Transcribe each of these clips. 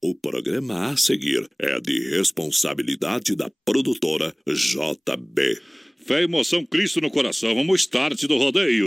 O programa a seguir é de responsabilidade da produtora JB. Fé, emoção, Cristo no coração. Vamos start do rodeio.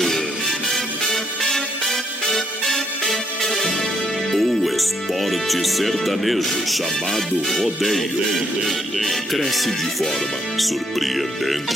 O esporte sertanejo chamado rodeio cresce de forma surpreendente.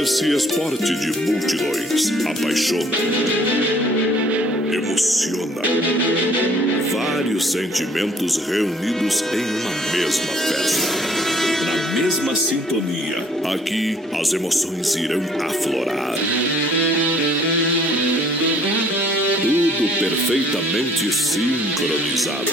Esse esporte de multidões apaixona, emociona. Vários sentimentos reunidos em uma mesma festa. Na mesma sintonia, aqui as emoções irão aflorar. Tudo perfeitamente sincronizado.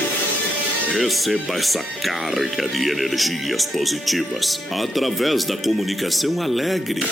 Receba essa carga de energias positivas através da comunicação alegre,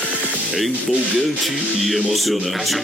empolgante e emocionante.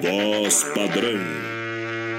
Voz padrão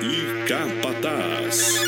e capataz.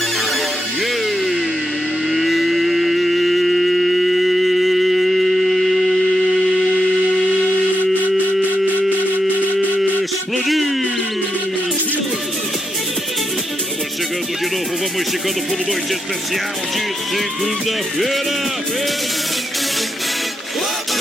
Estamos chegando de novo, vamos esticando por noite especial de segunda-feira.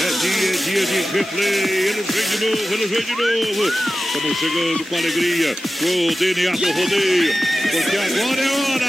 É dia, é dia de replay. Eles vêm de novo, eles vêm de novo. Estamos chegando com alegria, com o DNA do rodeio. Porque agora é hora.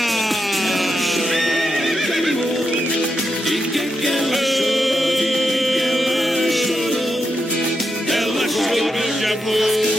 Ela chorou de amor.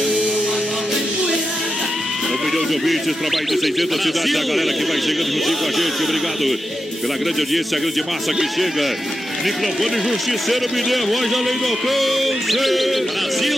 Milhão de ouvintes mais de 600 cidades. A galera que vai chegando juntinho com a gente. Obrigado pela grande audiência, a grande massa que chega. Microfone Justiceiro me a voz além do alcance. Brasil!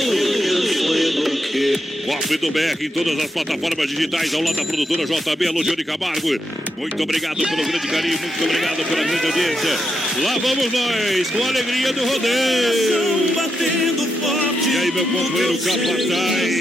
Cofre do BR em todas as plataformas digitais, ao lado da produtora JB, Ludione Camargo. Muito obrigado pelo grande carinho, muito obrigado pela grande audiência. Lá vamos nós, com a alegria do rodeio. batendo forte. E aí, meu companheiro Capataz?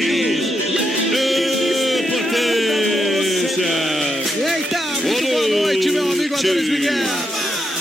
Potência! Eita, muito boa noite, meu amigo Adonis Miguel.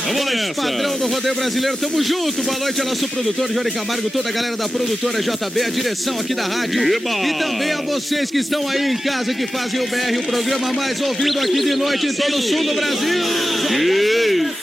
Vamos nessa. Padrão do Rodeio Brasileiro, tamo junto. Boa noite ao nosso produtor Jory Camargo, toda a galera da produtora JB, a direção aqui da rádio. Eba! E também a vocês que estão aí em casa, que fazem o BR, o programa mais ouvido aqui de noite em todo o sul do Brasil.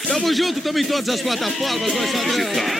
Tamo junto, tamo em todas as plataformas, Voz Padrão.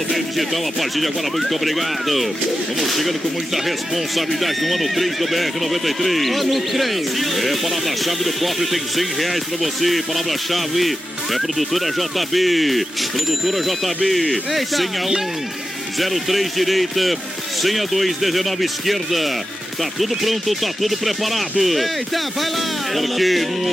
Rodeio digital a partir de agora, muito obrigado. Vamos chegando com muita responsabilidade no ano 3 do BR-93. Ano 3. É, palavra-chave do cofre tem 100 reais pra você. Palavra-chave é produtora JB. Produtora JB. Eita. Senha 1, 03 direita. Senha 2, 19 esquerda. Tá tudo pronto, tá tudo preparado. Eita, vai lá. Porque num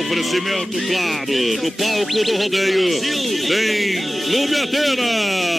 oferecimento, claro, do palco do rodeio, tem Clube Atenas.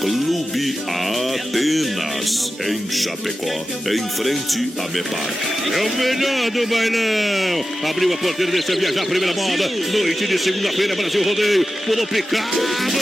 Clube Atenas, em Chapecó, em frente a Mepar. É o melhor do bailão. Abriu a porteira, deixa viajar, primeira moda. Noite de segunda-feira, Brasil Rodeio. Pulou picado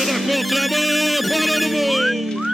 na contramão. Para no gol.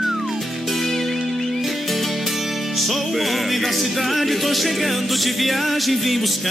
Sou o homem da cidade, tô chegando de viagem, vim buscar.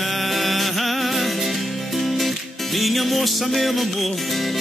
Minha moça, meu amor,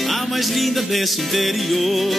a mais linda desse interior.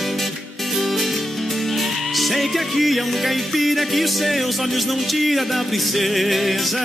Sei que aqui é um caipira que os seus olhos não tira da princesa.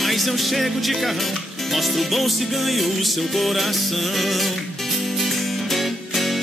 Mas eu chego de carrão, mostro o bolso e ganho o seu coração.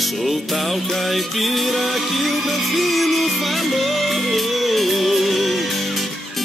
Sou tal caipira que o meu filho falou.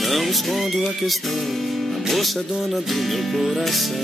Não escondo a questão, a moça é dona do meu coração.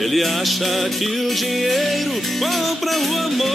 Ele acha que o dinheiro compra o amor.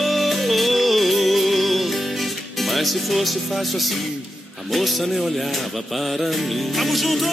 Mas se fosse fácil assim, a moça nem olhava para mim. Vamos junto!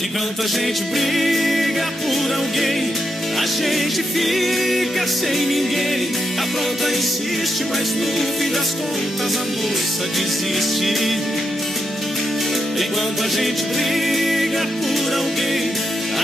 Enquanto a gente briga por alguém, gente fica sem ninguém. A pronta insiste, mas no fim das contas a moça desiste. Enquanto a gente briga por alguém,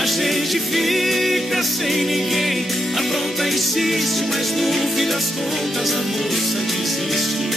a gente fica sem ninguém. A pronta insiste, mas no fim das contas a moça desiste.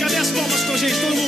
Cadê as palmas com a gente, todo mundo?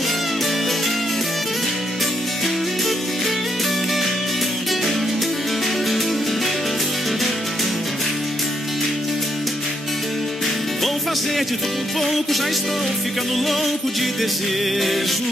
De tudo pouco, já estou ficando louco de desejo.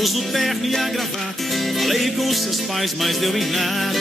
Uso terno e a gravata. Falei com seus pais, mas deu em nada.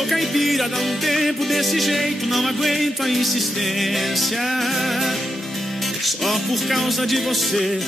Ô caipira, dá um tempo desse jeito, não aguento a insistência. Só por causa de você,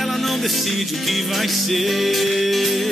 ela não decide o que vai ser.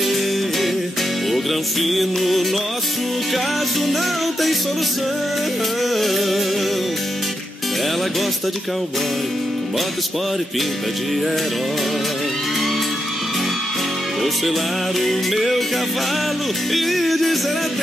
O Granfino, nosso caso não tem solução. Ela gosta de cowboy, bota sport e pinta de herói. Vou selar o meu cavalo e dizer adeus.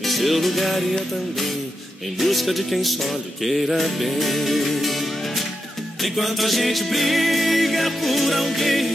Em seu lugar ia também, em busca de quem só lhe queira bem. Enquanto a gente briga por alguém,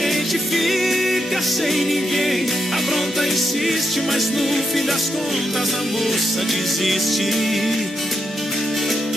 gente fica sem ninguém. A pronta insiste, mas no fim das contas a moça desiste.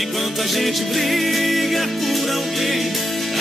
Enquanto a gente briga por alguém,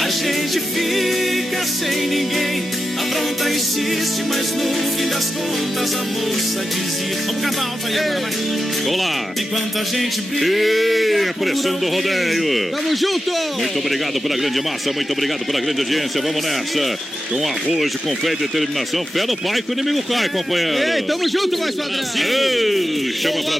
a gente fica sem ninguém. A pronta insiste, mas no fim das contas a moça desiste. Vamos cantar alto aí agora, vai. Olá! Enquanto a gente briga. E a pressão do rodeio. Tamo junto! Muito obrigado pela grande massa, muito obrigado pela grande audiência. Vamos nessa. Com arroz, com fé e determinação. Fé no pai que o inimigo cai, companheiro. Ei, tamo junto, voz padrão! Ei, chama Boa pra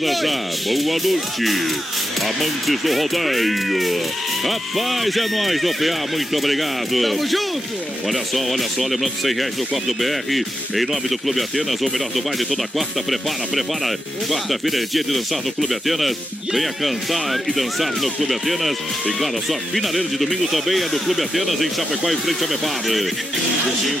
dançar. Boa noite, amantes do rodeio. Rapaz, é nós do PA, muito obrigado. Tamo junto! Olha só, olha só, lembrando 100 reais no copo do BR, em nome do Clube Atenas, o melhor do baile toda quarta. Prepara, prepara. Quarta-feira é dia de dançar no Clube Atenas. Venha cantar e dançar no Clube Atenas. E claro, a sua finaleira de domingo também é do Clube Atenas, em Chapecó, em frente ao Mepar. Juntinho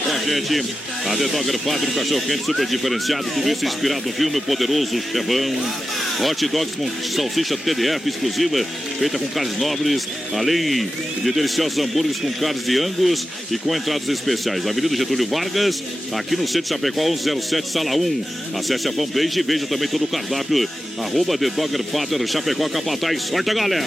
com a gente, a The Dogger Padre, um cachorro quente super diferenciado. Tudo isso inspirado no filme Poderoso Chevão. Hot dogs com salsicha TDF exclusiva, feita com carnes nobres, além de deliciosos hambúrgueres com carnes de angus e com entradas especiais. Avenida Getúlio Vargas, aqui no centro de Chapecó, 1107, sala 1. Acesse a fanpage e veja também todo o cardápio. Arroba The Dogger Father, Chapecó, Capataz. Sorte a galera!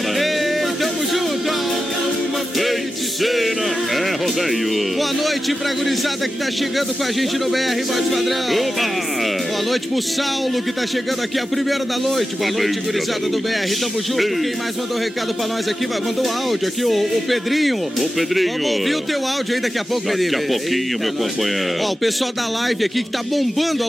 Ei, tamo junto! Feiticeira é rodeio. Boa noite pra gurizada que tá chegando com a gente no BR, voz padrão! Oba! Boa noite pro Saulo que tá chegando aqui a primeira da noite. Boa noite, gurizada da do. BR. Tamo junto. Ei. Quem mais mandou recado pra nós aqui? Vai- Mandou áudio aqui, o, o Pedrinho. Ô, Pedrinho. Vamos ouvir o teu áudio aí daqui a pouco, Daqui Pedrinho. a pouquinho, meu nós. companheiro. Ó, o pessoal da live aqui que tá bombando a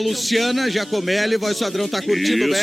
Luciana Jacomelli, voz padrão, tá curtindo o Isso.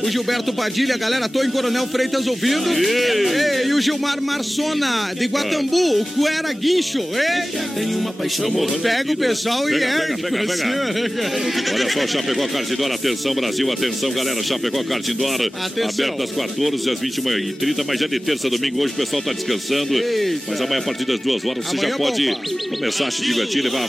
BR. O Gilberto Padilha, galera, tô em Coronel Freitas ouvindo. Ei. Ei, e o Gilmar Marsona, de Guatambu, o Cuera Guincho. Ei, Tem uma paixão pega o pessoal e Pega, ergue. pega, pega, né? Olha só, Chapecó Cartindor, atenção Brasil, atenção galera, Chapecó Cartindor, Atenção. aberto das 14 às 21h30, mas já de terça a domingo, hoje o pessoal tá descansando, Eita. mas amanhã a partir das duas horas você Amanhã já é pode começar a se divertir, levar a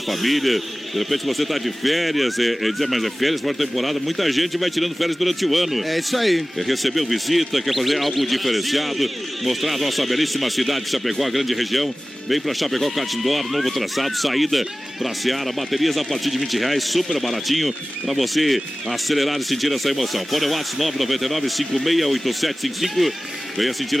família, de repente você tá de férias, é, é dizer, mas é férias para temporada, muita gente vai tirando férias durante o ano. É isso aí. Quer receber visita, quer fazer algo diferenciado, mostrar a nossa belíssima cidade de Chapecó, a grande região. Vem para Chapecó Catindor, novo traçado, saída para Seara, baterias a partir de 20 reais, super baratinho, para você acelerar e sentir essa emoção. Fone WhatsApp 999 568755. Venha sentir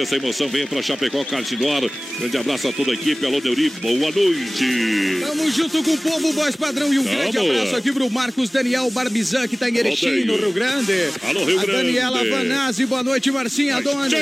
essa emoção, venha para Chapecó Catindor. Grande abraço a toda a equipe, alô Neuri, boa noite. Tamo junto com o povo, voz padrão. E um Tamo. grande abraço aqui pro Marcos Daniel Barbizan, que tá em Erechim, no Rio Grande. Alô, Rio a Daniela Grande. Vanazzi, boa noite, Marcinha Adonis.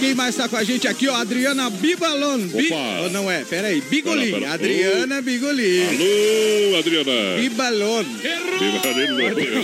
Quem mais tá com a gente aqui, ó? Adriana Bibalon. Bi... Oh, não é, peraí, Bigolin. Pera, pera. Adriana Bigolin. Alô, Adriana. Bibalon.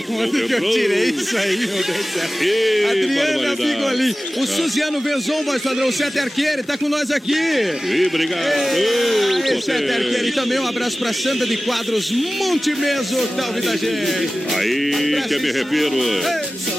Onde que eu tirei isso aí, meu Deus do céu? Ei, Adriana. Bigolin. O Ah. Suziano Venzon, voz padrão, Sete Arqueire, tá com nós aqui. Ih, obrigado. É. Arqueire. E também um abraço pra Sandra de Quadros Montemeso, que tá ouvindo a gente. Aí que eu me refiro.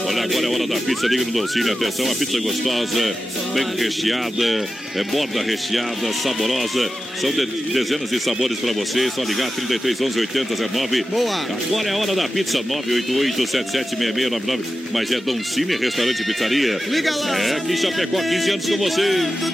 Olha, agora é hora da pizza. Liga no Dolcine. Atenção, a pizza gostosa, bem recheada, é borda recheada, saborosa. São de- dezenas de sabores para você. Só ligar 33 11 80 09. Boa. Agora é hora da pizza 988 776699. Mas é Dolcine Restaurante e Pizzaria. Liga lá. É aqui em Chapecó, 15 anos com você.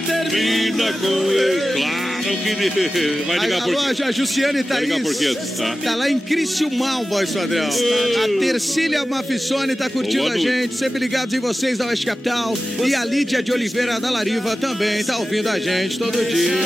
Termina com ele. Claro que vai ligar por Alô, a Jussiane por quê? Thaís. Tá. Tá lá em Criciúmal, voz padrão. A Tercília Mafissone tá curtindo Boa a noite. gente. Sempre ligados em vocês da Oeste Capital. E a Lídia de Oliveira da Lariva também tá ouvindo a gente todo dia.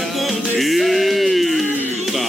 Eita!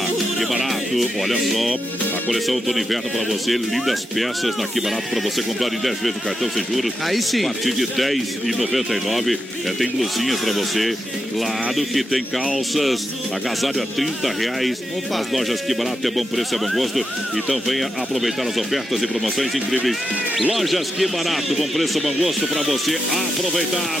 Que Barato. Olha só, a coleção Outono Inverno para você, lindas peças na Barato para você comprar em 10 vezes no cartão sem juros. Aí sim. A partir de 10,99. É, tem blusinhas para você. Claro que tem calças, agasalho a 30 reais. Opa. As lojas Que Barato é bom preço, é bom gosto. Então venha aproveitar as ofertas e promoções incríveis. Lojas Que Barato, bom preço, bom gosto para você aproveitar.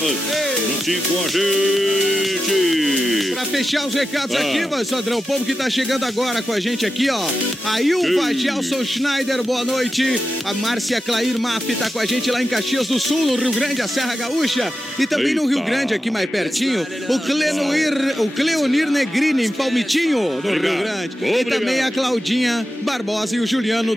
Juntinho com a gente. Pra fechar os recados Ah. aqui, mas Sandrão, o povo que tá chegando agora com a gente aqui, ó. A Ilva Ei. Gelson Schneider, boa noite. A Márcia Clair Maf tá com a gente lá em Caxias do Sul, no Rio Grande, a Serra Gaúcha. E também no Rio Eita. Grande, aqui mais pertinho, o Clenoir, o Cleonir Negrini, em Palmitinho, no. Rio Grande. E também a Claudinha Barbosa e o Juliano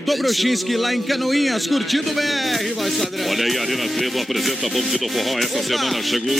Dobrochinski lá em Canoinhas, curtindo o BR, voz Sandrão. Olha aí, a Arena Trevo apresenta Bonde do Forró. Essa Opa. semana chegou.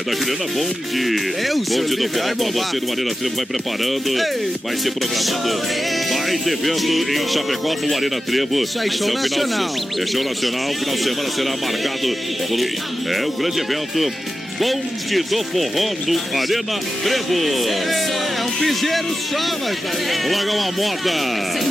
É da Juliana Bonde. Deus, Bonde do Forró bombar. você no Arena Trevo. Vai preparando. Ei. Vai se programando. Vai evento em Chapecó no Arena Trevo. Isso aí, show Então, nacional. é show nacional. Final de semana será marcado por. É o grande evento. Bonde do Forró no Arena Trevo. É um piseiro só, vai Sandrão. Larga uma moda.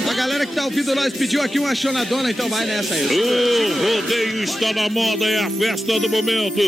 A galera que tá ouvindo nós pediu aqui uma chonadona, então vai nessa aí. O rodeio está na moda, é a festa do momento.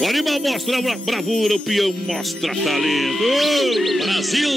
O animal mostra bra- bravura, o peão mostra talento. Brasil!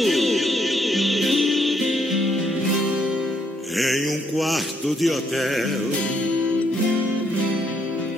Em um quarto de hotel,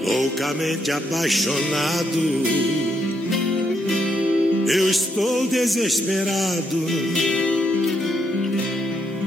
loucamente apaixonado, eu estou desesperado,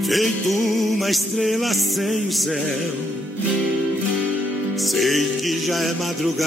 feito uma estrela sem o céu. Sei que já é madrugada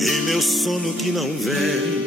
e meu sono que não vem.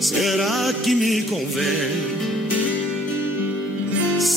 Será que me convém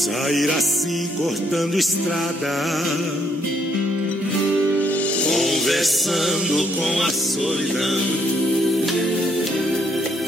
sair assim cortando estrada, conversando com a solidão,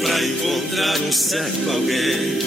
pra encontrar um certo alguém?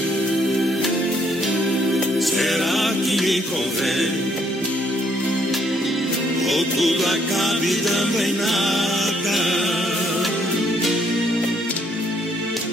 Será que me convém? Ou tudo acabe dando em nada?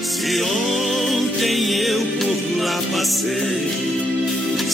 Se ontem eu por lá passei,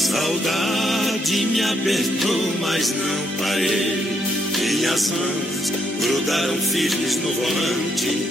saudade me apertou, mas não parei. Minhas mãos grudaram firmes no volante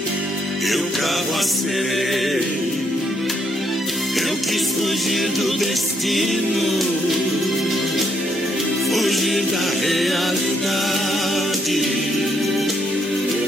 e o carro acelerei. Eu quis fugir do destino, fugir da realidade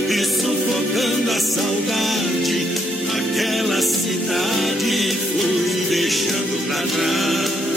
e sufocando a saudade, aquela cidade fui deixando pra trás.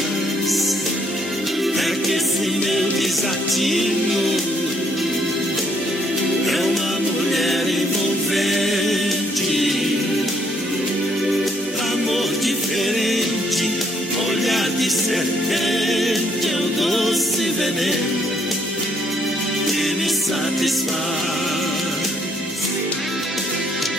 Esse meu desatino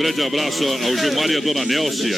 grande abraço ao Gilmar e a dona Nelcia,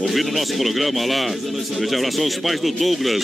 ouvindo o nosso programa lá. Grande abraço aos pais do Douglas.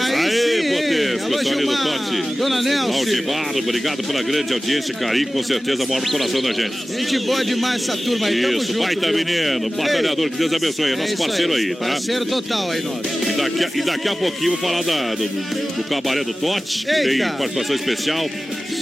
Aê, Potês, pessoal ali do Tote. Dona Nelcia. Aldibar, obrigado pela grande audiência, carinho, com certeza mora no coração da gente. Gente boa demais essa turma aí. Isso, junto, baita viu? menino, batalhador, que Deus abençoe. É É nosso parceiro aí, tá? Parceiro total aí, nós. E daqui, a, e daqui a pouquinho vou falar da- do, do cabaré do Tote, tem participação especial,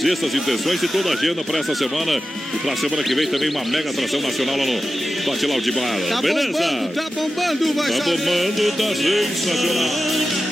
sextas intenções e toda a agenda para essa semana. E para a semana que vem também uma mega atração nacional lá no Tote Laudibar. Tá Beleza? bombando, tá bombando, vai Tá bombando, tá sensacional.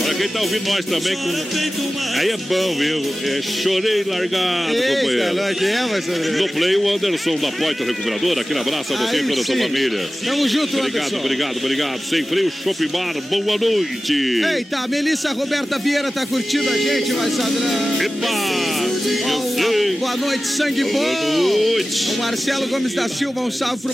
Para quem tá ouvindo nós também com. Aí é bom, viu? É chorei largado, Eita, companheiro. nós que é, saber. No play, o Anderson da Poita Recuperadora. Aquele abraço a você e toda a sua família. Tamo junto, Obrigado, Anderson. obrigado, obrigado. Sem freio, Shopping Bar, boa noite. Eita, a Melissa Roberta Vieira tá curtindo a gente, vai Sadrão. Epa! Sei. Boa noite, sangue Boa bom. noite. O Marcelo Gomes da Silva, um salve pro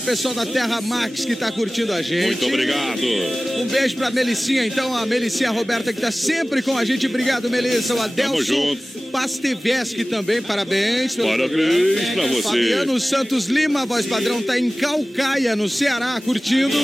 pessoal da Terra Max que tá curtindo a gente. Muito obrigado. Um beijo pra Melicinha, então, a Melicinha Roberta que tá sempre com a gente. Obrigado, Melissa. O Adelson junto. Pasteveschi também, parabéns. Parabéns pra você. Fabiano Santos Lima, voz padrão, tá em Calcaia, no Ceará, curtindo.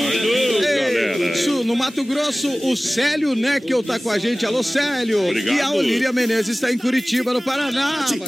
Galera. Isso, no Mato Grosso, o Célio Neckel tá com a gente. Alô, Célio. Obrigado. E a Olíria Menezes está em Curitiba, no Paraná. Ei,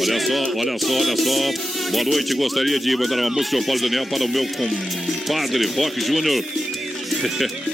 Olha só, olha só, olha só. Boa noite. Gostaria de mandar uma música ao Paulo Daniel para o meu compadre Rock Júnior.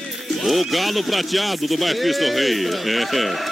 o Galo Prateado do bairro Cristo Rei. É.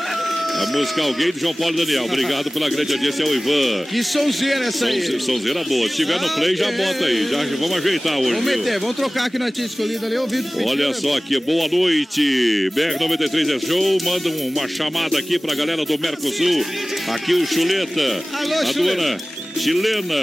A música Alguém do João Paulo Daniel. Obrigado pela grande audiência ao Ivan. Que sonzeira essa aí. Sonzeira boa. Se tiver no play, já bota aí. Já vamos ajeitar hoje. Vamos viu? meter, vamos trocar que nós tínhamos escolhido ali, ouvido. Olha só aqui, boa noite. BR93 é show. Manda um- uma chamada aqui pra galera do Mercosul. Aqui o Chuleta. Alô, a Chuleta. dona chilena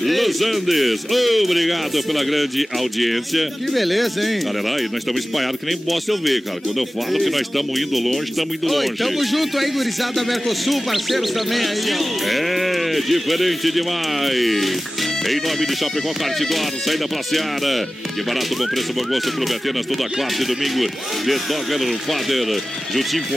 Los Andes. Obrigado pela grande audiência. Que beleza, hein? Galera, aí nós estamos espalhados que nem bosta eu ver, cara. Quando eu falo que nós estamos indo longe, estamos indo Oi, longe. tamo junto aí, gurizada Mercosul, parceiros também aí, ó. É diferente demais. Em nome de Chapecó Cartidor, saída pra Seara. Que barato, bom preço, bom gosto. Clube Atenas, toda quarta e domingo. The Dogger Father. Juntinho com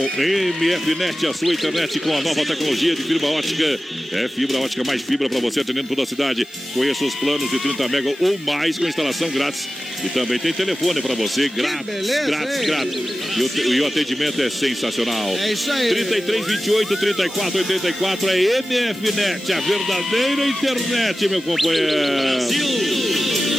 MFNet, a sua internet com a nova tecnologia de fibra ótica. É fibra ótica, mais fibra pra você atendendo toda a cidade. Conheça os planos de 30 mega ou mais com instalação grátis. E também tem telefone pra você, grátis. beleza, grátis, hein? grátis. E o, e o atendimento é sensacional. É isso aí. 33, 28, 34, 84 é MFNet, a verdadeira internet, meu companheiro. Brasil!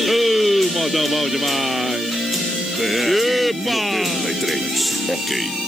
Ô, modão bom demais. Epa! 93. Ok.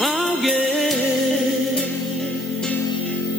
Alguém,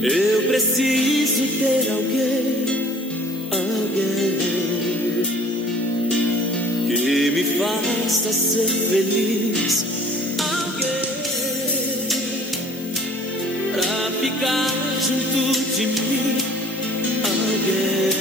eu preciso ter alguém, alguém que me faça ser feliz, alguém pra ficar junto de mim, alguém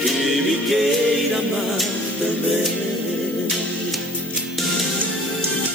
que me queira amar também.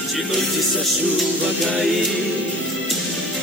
De noite se a chuva cair,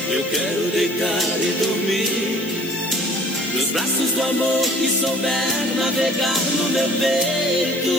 eu quero deitar e dormir nos braços do amor que souber navegar no meu peito.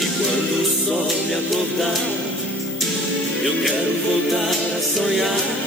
E quando o sol me acordar, eu quero voltar a sonhar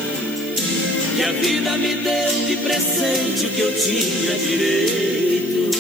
que a vida me deu de presente o que eu tinha direito.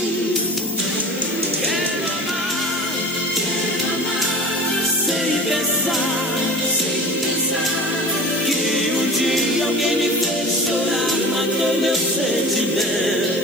Quero amar, quero amar, sem pensar, sem pensar que um dia alguém me fez chorar, matou meu sentimento.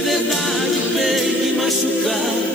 Ser verdade tem que machucar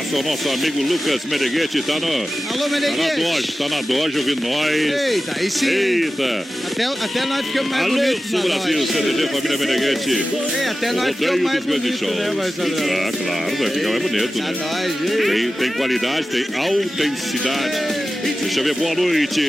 abraço ao nosso amigo Lucas Meneghete. Tá, no, Alô, tá na. Doge, tá na Doge ouvindo nós. Eita, sim. Eita! Até, até nós ficamos mais Alô, bonitos Sul Brasil. CDG Família Meneghete. É, até O nós ficamos mais bonitos, né. Marcelo? Ah, claro, vai ficar mais bonito, Tá né? nós, hein? Tem, tem qualidade, tem autenticidade. Deixa eu ver, boa noite.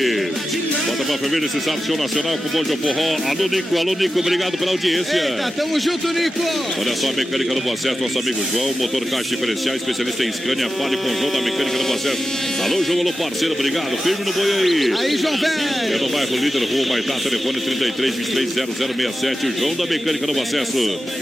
Bota pra ferver esse sábado show nacional com o Bom de Forró. Alô, Nico, alô, Nico, obrigado pela audiência. Eita, tamo junto, Nico. Olha só a mecânica do acesso, nosso amigo João, motor caixa diferencial, especialista em Scania, fale com o João da mecânica do acesso. Alô, João, alô, parceiro, obrigado. Firme no boi aí. Aí, João É Velho. no bairro Líder, Rua Maitá, telefone 33 23 0067. O João da mecânica do acesso.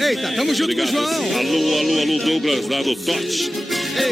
Eita, tamo junto com o Obrigado. João. Alô, alô, alô, Douglas, lá do Tote.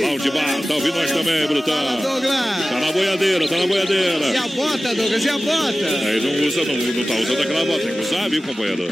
Lounge Bar, tá ouvindo nós também, Brutão? Douglas. Tá na boiadeira, tá na E boiadeira. a bota, Douglas, e a bota? Aí não usa, não, não tá usando aquela bota, tem que usar, viu, companheiro?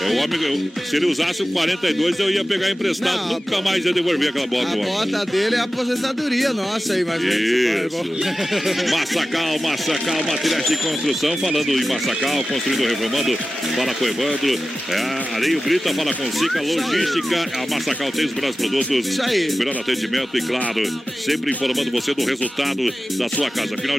É o homem, eu- se ele usasse o 42, eu ia pegar emprestado, Não, nunca mais ia devolver aquela bota. A bota dele é a aposentadoria nossa aí, mas Isso. Massacal, Massacal, materiais de construção. Falando em Massacal, construindo, reformando. Fala com o Evandro. É, Areio Brita, fala com Sica. Logística. A Massacal tem os melhores produtos. Isso aí. Melhor atendimento e, claro, sempre informando você do resultado da sua casa. Afinal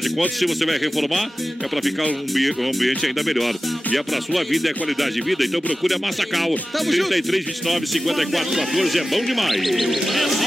de contas, se você vai reformar, é para ficar um, ambi- um ambiente ainda melhor. E é para sua vida, é qualidade de vida. Então procure a Massacal. Tamo junto. 33, 29, 54, 14. É bom demais.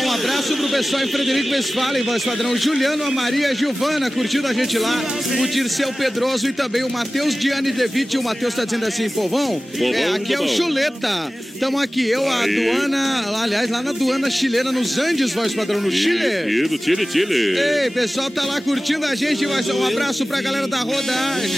Um abraço pro pessoal em Frederico Westphalen, voz padrão Juliano, a Maria e Giovana, curtindo a gente lá, o Dirceu Pedroso e também o Matheus Diane Devitt. O Matheus tá dizendo assim, povão, é, aqui é o. Chuleta. Tamo aqui, eu, a Aí. Duana, aliás, lá na Duana chilena, nos Andes, voz padrão, no Chile. E, do Chile, Chile. Ei, pessoal tá lá curtindo a gente, um abraço pra galera da rodagem.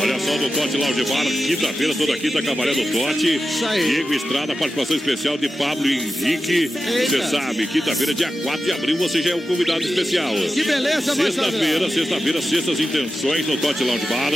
Olha só do Tote Lounge Bar, quinta-feira, toda quinta, Cabaré do Tote. Isso aí. Diego Estrada, participação especial de Pablo Henrique. Você sabe, quinta-feira, dia 4 de abril, você já é o convidado especial. Que beleza. Sexta-feira, sexta-feira, sextas intenções no Tote Lounge Bar.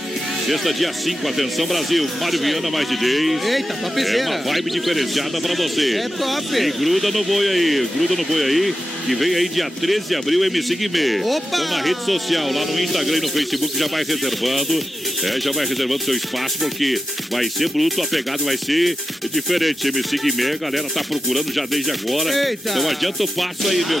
Sexta, dia 5, atenção Brasil. Mário Viana, mais DJs. Eita, É uma topzera. vibe diferenciada pra você. É top. E gruda no boi aí, gruda no boi aí, Tennessee. Que vem aí dia 13 de abril, MC Guimê. Opa! Então, na rede social, lá no Instagram e no Facebook, já vai reservando, é, já vai reservando seu espaço, porque vai ser bruto, a pegada vai ser diferente. MC Guimê, a galera tá procurando já desde agora. Eita! Então adianta o passo aí, meu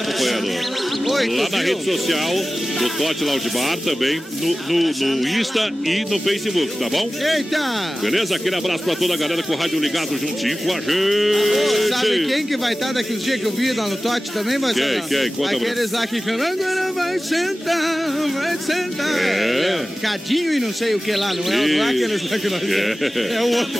companheiro. Oi, lá na viu? rede social do Tote Lounge Bar, também no, no, no Insta e no Facebook, tá bom? Eita! Beleza? Aquele abraço pra toda a galera com o rádio ligado juntinho com a gente. Ô, Sabe quem que vai estar daqui os dias que eu vi lá no Tote também? Vai ser, quem? Conta pra- Aqueles lá que cantam, agora vai sentar, vai sentar. É. Cadinho e não sei o que lá, não é? Não é aqueles lá que nós É. É o outro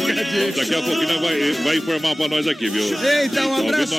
cadinho. Daqui a pouquinho vai, vai informar pra nós aqui, viu? Eita, um Ouve abraço.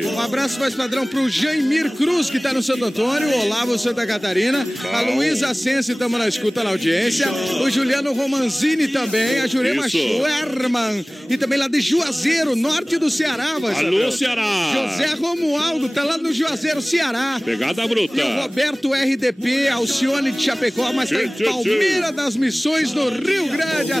Um abraço mais padrão pro Jaimir Cruz, que tá no Santo Antônio, Olavo Santa Catarina, a Luísa Sense, estamos na escuta na audiência, o Juliano Romanzini também, a Jurema Isso. Schwerman, e também lá de Juazeiro, norte do Ceará, vai Alô. Ceará! José Romualdo, tá lá no Juazeiro, Ceará. Pegada E o bruta. Roberto RDP, Alcione de Chapecó, mas tá em Tchê, tchê, Palmeira das Missões, no Rio Grande, a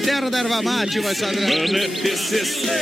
terra da erva mate, vai Sadrão. Mane-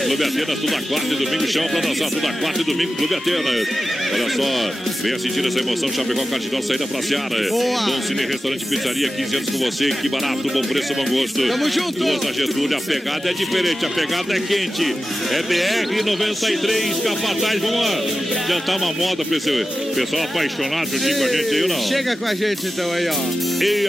Clube Atenas, toda quarta e domingo, chama pra dançar toda quarta e domingo, Clube Atenas. Olha só, venha sentir essa emoção, Chapecó, Cardinal, saída pra Seara. Boa. Dom Cine Restaurante Pizzaria, 15 anos com você, que barato, bom preço, bom gosto. Tamo junto. Duas na Getúlio, a pegada é diferente, a pegada é quente. É BR 93, Capataz, vamos lá. Tá uma moda pra esse pessoal apaixonado juntinho com a gente aí ou não? Chega com a gente então aí, ó. Ei,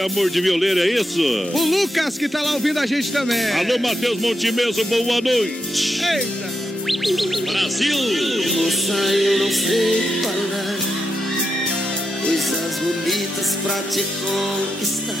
amor de violeiro, é isso? O Lucas que tá lá ouvindo a gente também. Alô, Matheus Montemeso, boa noite. Eita. Moça, eu não sei falar coisas bonitas pra te conquistar.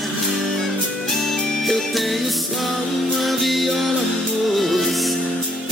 Eu tenho só uma viola, moça,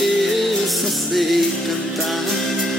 eu só sei cantar.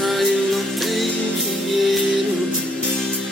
Eu não tenho dinheiro,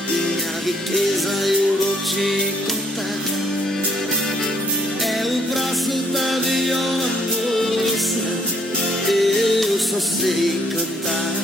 minha riqueza eu vou te contar. É o braço da viola, moça. Eu só sei cantar.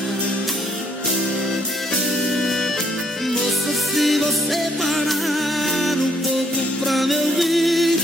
Moça, se você parar um pouco pra me ouvir,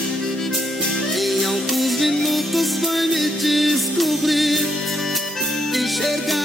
em alguns minutos vai me descobrir. Enxergar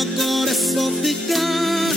agora é só ficar.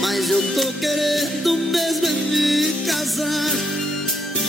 Mas eu tô querendo mesmo é me casar.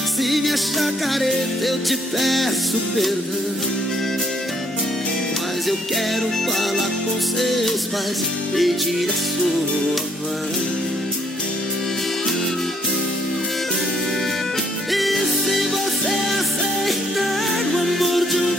Se me achar careta, eu te peço perdão. Mas eu quero falar com seus pais, pedir a sua mão. E se você aceitar o amor de um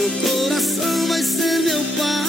o seu coração vai ser meu paradeiro.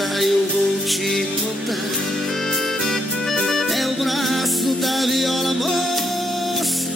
Eu vou te contar. É o braço da viola, moça.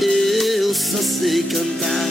Eu só sei cantar.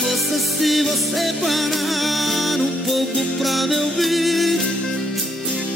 Moça, se você parar um pouco pra me ouvir,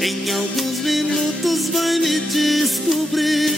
em alguns minutos vai me descobrir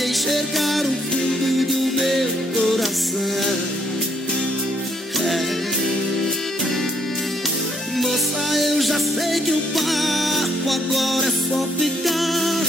e enxergar o fundo do meu coração. Eu já sei que o papo agora é só ficar.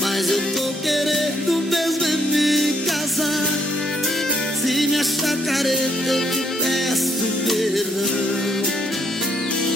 Mas eu tô querendo mesmo é me casar. Se me achar careta, eu te peço perdão.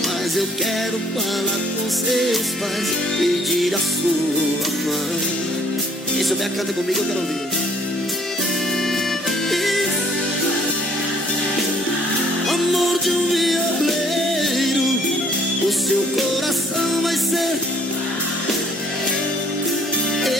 Mas eu quero falar com seus pais, pedir a sua mão. Quem souber, canta comigo, eu quero ouvir. Amor de um violeiro, o seu coração vai ser.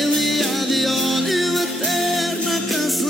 Eu e a viola e uma eterna canção.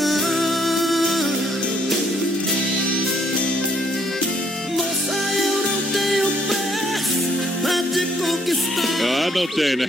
Moça, eu não tenho pressa pra te conquistar. Ah, não tem, né?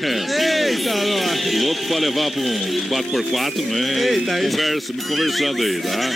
Eita, nós. Louco pra levar pra um 4x4, né? Eita. Conversa, me conversando aí, tá?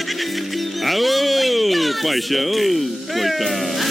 Aô, paixão, coitado.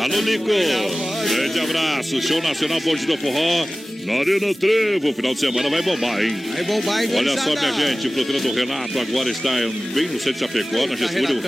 Alô, Nico. Grande abraço. Show Nacional Bonde do Forró. Na Arena Trevo. Final de semana vai bombar, hein? Vai bombar, hein, Olha só, minha gente, o programa do Renato agora está bem no centro de Chapecó, na Getúlio.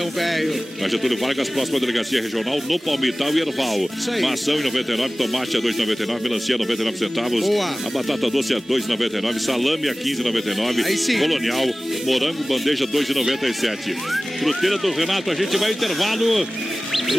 Na Getúlio Vargas, próxima delegacia regional, no Palmital e Erval. Maçã em 99, tomate a 2,99, melancia a 99 centavos. Boa. A batata doce a 2,99, salame a 15,99. Aí sim. Colonial, morango, bandeja 2,97. Fruteira do Renato, a gente vai intervalo.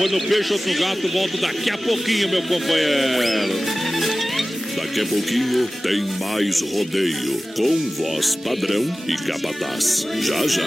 Olho no peixe, outro no gato, volto daqui a pouquinho, meu companheiro. Daqui a pouquinho tem mais rodeio com voz padrão e capataz. Já já.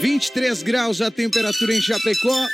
23 graus a temperatura em Chapecó.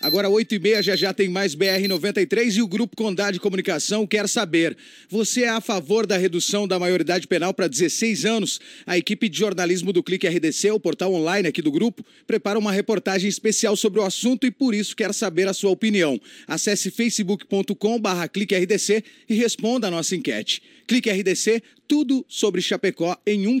Agora, 8 e meia, já já tem mais BR-93 e o Grupo Condade Comunicação quer saber. Você é a favor da redução da maioridade penal para 16 anos? A equipe de jornalismo do Clique RDC, o portal online aqui do grupo, prepara uma reportagem especial sobre o assunto e por isso quer saber a sua opinião. Acesse facebook.com barra RDC e responda a nossa enquete. Clique RDC, tudo sobre Chapecó em um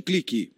clique.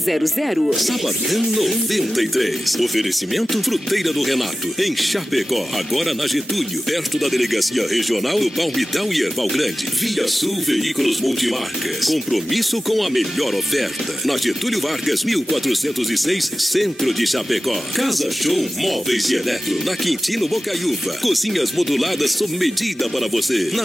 3328-3100. Sabadão 93. Oferecimento Fruteira do Renato. Em Chapecó. Agora na Getúlio. Perto da Delegacia Regional do Palmital e Erval Grande. Via Sul Veículos Multimarcas. Compromisso com a melhor oferta. Na Getúlio Vargas 1406, Centro de Chapecó. Casa Show Móveis e Eletro. Na Quintino Bocaiúva. Cozinhas moduladas sob medida para você. Na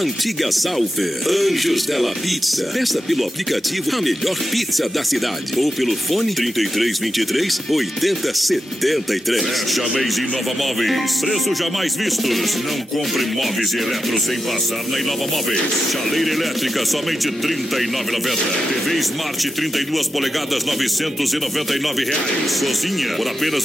antiga Salfer. Anjos Della Pizza. Peça pelo aplicativo a melhor pizza da cidade. Ou pelo Fone 3323 8073. Fecha mês Inova Móveis. Preços jamais vistos. Não compre móveis e eletros sem passar na Inova Móveis. Chaleira elétrica somente R$ 39,90. TV Smart 32 polegadas 999 reais. Cozinha por apenas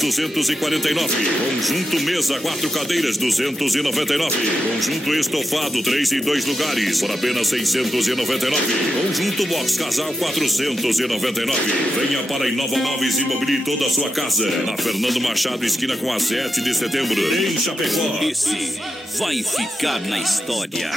249. Conjunto mesa quatro cadeiras 299. Conjunto estofado três e dois lugares por apenas 699. Conjunto box casal 499. Venha para Inova Móveis e mobile toda a sua casa. Na Fernando Machado esquina com a 7 de setembro em Chapecó. Esse vai ficar na história.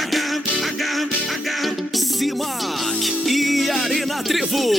Simac e Arena Trevo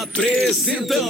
apresentam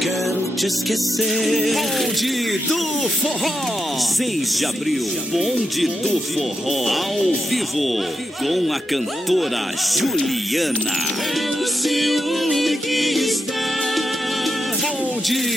Quero te esquecer. Bonde do Forró. 6 de abril, Bonde do Forró. Ao vivo, com a cantora Juliana. O ciúme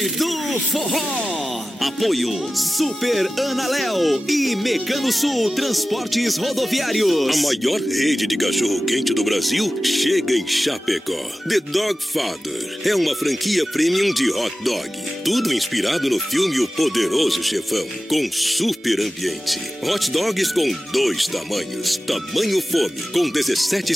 do Forró. Apoio Super Ana Léo e Mecano Sul Transportes Rodoviários. A maior rede de cachorro-quente do Brasil chega em Chapecó. The Dog Father é uma franquia premium de hot dog. Tudo inspirado no filme O Poderoso Chefão, com super ambiente. Hot dogs com dois tamanhos. Tamanho fome, com 17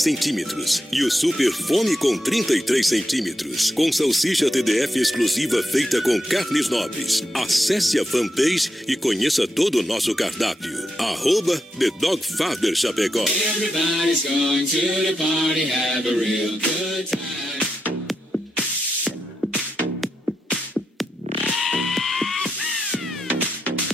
centímetros. E o super fome com 33 centímetros. Com salsicha TDF exclusiva feita com carnes nobres. Acesse a fanpage e conheça todo o nosso cardápio. Arroba The Dog Father Chapecó. Everybody's going to the party, have a real good time.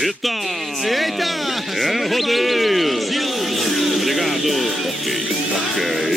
Eita! Eita! É rodeio! Obrigado! Ok, ok.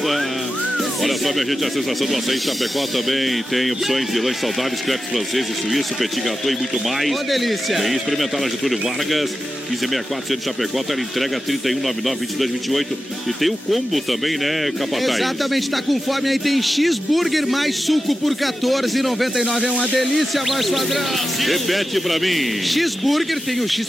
Comenta. Olha só, minha gente, a sensação do açaí Chapecó também tem opções de lanche saudáveis, crepes francês e suíço, petit gâteau e muito mais. Ô, delícia! Vem experimentar na Getúlio Vargas, 1564, centro de Chapecó, tela entrega 3199-2228. E tem o combo também, né, Capataz? Exatamente, tá com fome aí, tem cheeseburger mais suco por R$14,99. É uma delícia, voz padrão. Repete pra mim. Cheeseburger, tem o X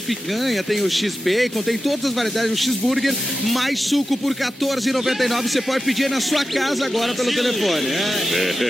picanha, tem o X bacon, tem todas as variedades do cheeseburger, mais suco por R$14,99. Você pode pedir na sua casa agora pelo telefone. É,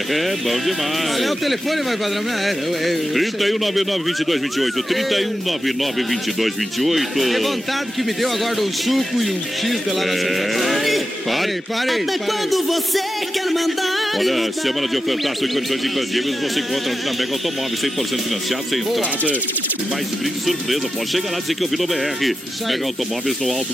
É, bom Qual é o demais. telefone, vai padrão? É, é, é, 3199-2228. 3199-2228. é vontade que me deu agora um suco e um X de lá na É, pare. parei, Até parei. quando você quer mandar? Olha, semana de ofertaço e condições imperdíveis você encontra na Mega Automóveis, 100% financiado, sem Boa. entrada e mais brinde surpresa. Pode chegar lá e dizer que eu vi no BR. Mega Automóveis no alto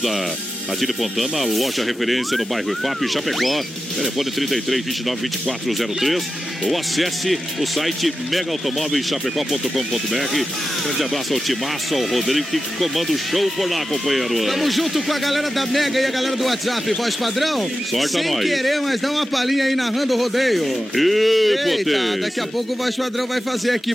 da Atire Fontana, loja referência no bairro IFAP, Chapecó. Telefone 33 29 2403 ou acesse o site megaautomóveischapecó.com.br. Grande abraço ao Timaço, ao Rodrigo que comanda o show por lá, companheiro. Tamo junto com a galera da Mega e a galera do WhatsApp, voz padrão. Sorte a Sem nós. querer, mas dá uma palhinha aí narrando o rodeio. Ê, Eita, potência. daqui a pouco o voz padrão vai fazer aqui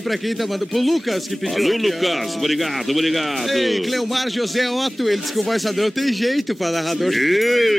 pra quem tá mandando. Pro Lucas que pediu. Alô, aqui, Lucas, ó. obrigado, obrigado. Ei, Cleomar José Otto, ele disse que o voz padrão tem jeito pra narrador.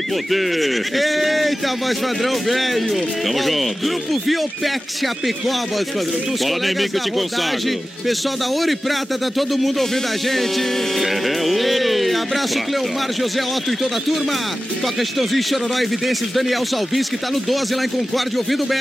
Potência. Eita, voz padrão, velho. Tamo Ó, junto. Grupo Viopex Chapecó, voz padrão. Dos Fala colegas mim que eu da te rodagem, consagro. pessoal da Ouro e Prata, tá todo mundo ouvindo a gente. É, Ei, ouro. abraço, Prata. Cleomar, José Otto e toda a turma. Toca Chitãozinho, Chororó, Evidências, Daniel Salvins, que tá no 12 lá em Concórdia, ouvindo o BR.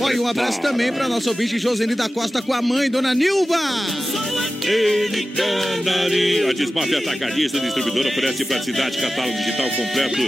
Olha, um abraço também pra nossa ouvinte Joseni da Costa com a mãe, Dona Nilva. Ele Canari. A Desmaf Atacadista, distribuidora, oferece praticidade, catálogo digital completo.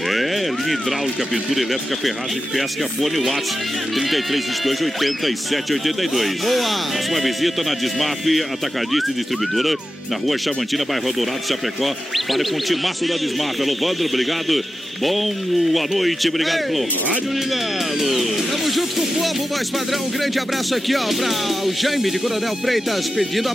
É, linha hidráulica, pintura elétrica, ferragem, pesca, fone, WhatsApp, 33 22 87 82. Boa. Uma visita na Desmaf Atacadista e Distribuidora, na rua Chavantina, bairro Dourado, Chapecó. Fale com o timaço da Desmaf. Alô, Vandro, obrigado. Boa noite, obrigado Ei. pelo rádio ligado. Tamo junto com o povo, voz padrão. Um grande abraço aqui, ó, pra o Jaime de Coronel Freitas, pedindo a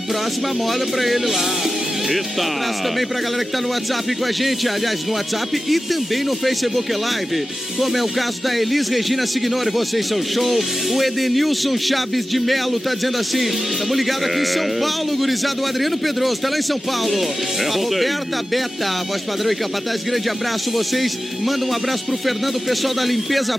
próxima moda pra ele lá. Eita! Abraço também pra galera que tá no WhatsApp com a gente, aliás, no WhatsApp e também no Facebook Live, como é o caso da Elis Regina Signore, vocês são show. O Edenilson Chaves de Melo tá dizendo assim: tamo ligado aqui em São Paulo, gurizado. O Adriano Pedroso tá lá em São Paulo. É, a. Roberta Beta, voz padrão e capataz, grande abraço. Vocês mandam um abraço pro Fernando, o pessoal da limpeza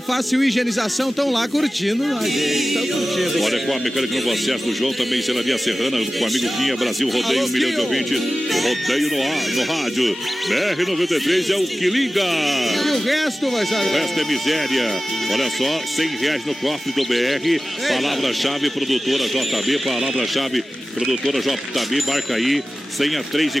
fácil e higienização estão lá curtindo a gente. Tão curtindo. Olha com a mecânica no acesso do João, também Celaria Serrana, com o amigo Quinha, Brasil Rodeio, Alô, um milhão de ouvintes. Rodeio no, ar, no rádio. BR-93 é o que liga. E o resto, vai saber. O resto é miséria. Olha só, 100 reais no cofre do BR. Palavra-chave, produtora JB. Palavra-chave, produtora JB. Marca aí, senha 3 e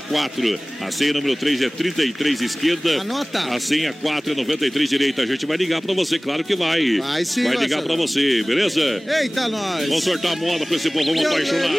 4. A senha número 3 é 33 esquerda. Anota. A senha 4 é 93 direita. A gente vai ligar pra você, claro que vai. Vai sim, Vai ligar pra você, beleza? Eita, nós. Vamos sortar a moda pra esse povo, vamos apaixonar.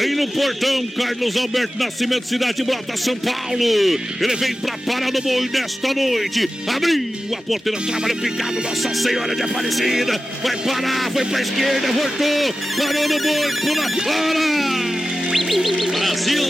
Vem no portão, Carlos Alberto Nascimento, Cidade Brota, São Paulo. Ele vem pra parar no boi nesta noite. Abriu a porteira, trabalho picado, Nossa Senhora de Aparecida. Vai parar, foi pra esquerda, voltou, parou no boi, pula fora. Brasil!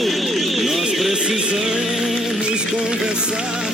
Nós precisamos conversar,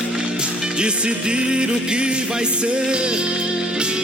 decidir o que vai ser.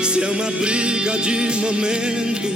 Se é uma briga de momento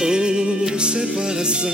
ou separação,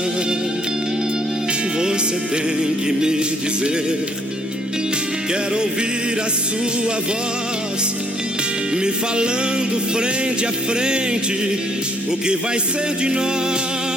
você tem que me dizer. Quero ouvir a sua voz me falando frente a frente o que vai ser de nós.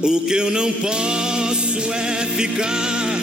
O que eu não posso é ficar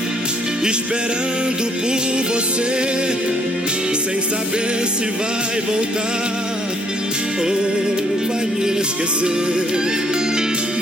esperando por você, sem saber se vai voltar ou vai me esquecer.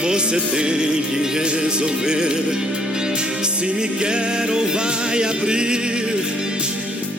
Você tem que resolver se me quer ou vai abrir.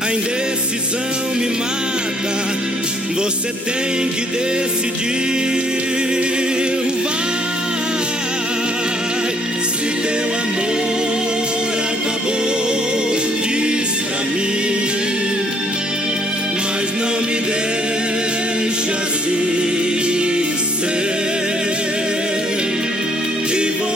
A indecisão me mata. Você tem que decidir.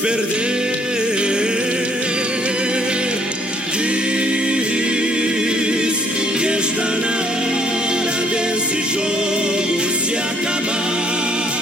Perder. Diz que está na hora desse jogo se acabar.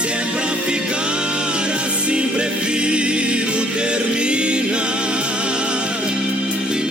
Se é pra ficar assim, prefiro terminar.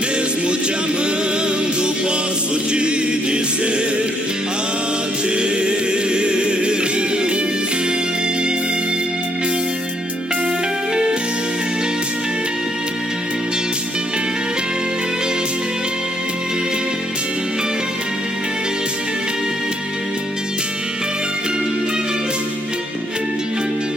Mesmo te amando, posso te dizer adeus.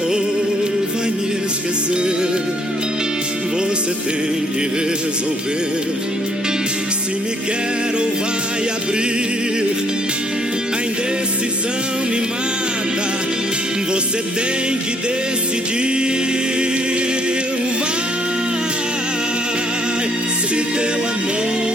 Ou vai me esquecer. Você tem que resolver se me quer ou vai abrir. A indecisão me mata. Você tem que decidir. Vai, se teu amor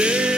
e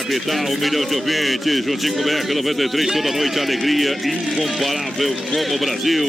capital, um milhão de ouvintes, juntinho com o BR 93, toda noite, alegria incomparável como o Brasil.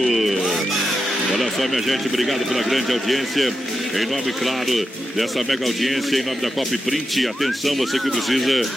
Olha só, minha gente, obrigado pela grande audiência. Em nome, claro, dessa mega audiência, em nome da Cop Print, atenção, você que precisa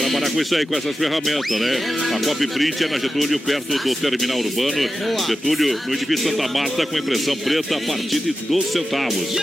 trabalhar com isso aí, com essas ferramentas, né? A Cop Print é na Getúlio, perto do terminal urbano. Getúlio, no edifício Santa Marta, com impressão preta a partir de 12 centavos.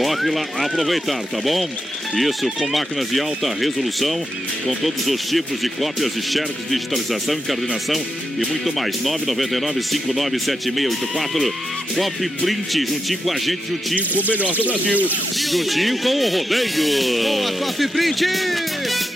Corre lá aproveitar, tá bom? Isso, com máquinas de alta resolução, com todos os tipos de cópias de xerox, digitalização, encardenação e muito mais. 999-597684. Copy Print, juntinho com a gente, juntinho com o melhor do Brasil. Juntinho com o rodeio. Boa, Coffee Print!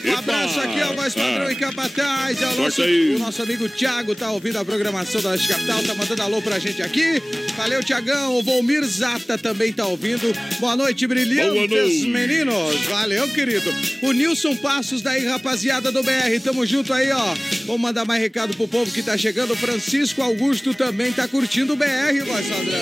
Um Epa! abraço aqui ao voz padrão Ah. e capataz. É o nosso, aí. o nosso amigo Thiago tá ouvindo a programação da Oeste Capital, tá mandando alô pra gente aqui. Valeu, Tiagão. O Volmir Zata também tá ouvindo. Boa noite, brilhantes Boa noite. meninos. Valeu, querido. O Nilson Passos daí, rapaziada do BR. Tamo junto aí, ó. Vamos mandar mais recado pro povo que tá chegando. Francisco Augusto também tá curtindo o BR, voz padrão.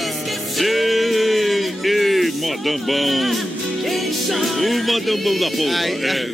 Sim, e modão bom. O bom da porra. Ai, É,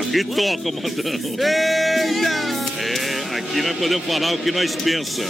aqui toca, modão. Eita! É, aqui nós podemos falar o que nós pensa.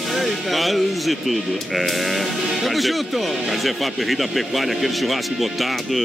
Quase tudo. É. Tamo Carze- junto. Carzefap Rio da Pecuária, aquele churrasco botado.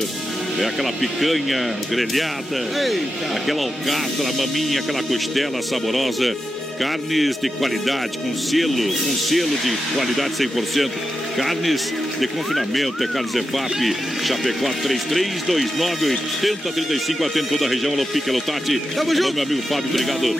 É aquela picanha grelhada. Eita. Aquela alcatra, maminha, aquela costela saborosa. Carnes de qualidade, com selo, com selo de qualidade 100%. Carnes de confinamento, é Carnes EFAP, Chapecó 33298035, atende toda a região, alô Pique, alô Tati. Tamo junto. meu amigo Fábio, obrigado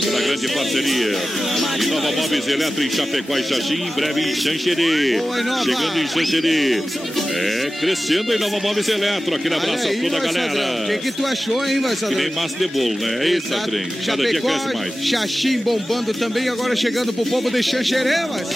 pela grande parceria. Inova Móveis Eletro em Chapecó e Xaxim, em breve em Xanxerê. Chegando em Xanxerê. É, crescendo a Inova Móveis Eletro. Aquele abraço aí, a toda a padrão. O galera. que, que tu achou, hein, voz Que nem massa de bolo, né? Eita, Exato. trem. Cada dia Chapecó, cresce mais. Xaxim bombando também, agora chegando pro povo de Xanxerê, mas...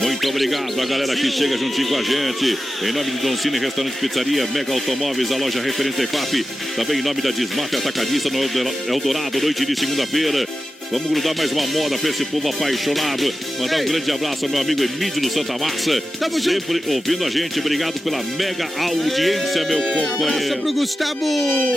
Muito obrigado a galera que chega juntinho com a gente. Em nome de Don Cine Restaurante Pizzaria, Mega Automóveis, a loja referência EFAP. Também em nome da Desmaf Atacadista no Eldora- Eldorado, noite de segunda-feira. Vamos grudar mais uma moda pra esse povo apaixonado. Mandar um Ei. grande abraço ao meu amigo Emílio do Santa Massa. Tamo junto. Sempre ouvindo a gente. Obrigado pela mega audiência, meu Abraço companheiro. pro Gustavo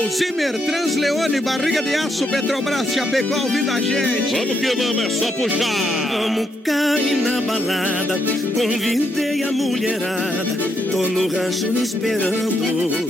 Zimmer, Transleone, Barriga de Aço, Petrobras, Chapecó, ouvindo a gente. Vamos que vamos, é só puxar. Vamos cair na balada, convidei a mulherada, tô no rancho esperando.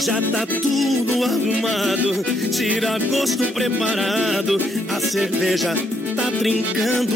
Já tá tudo arrumado, tira gosto preparado, a cerveja tá trincando.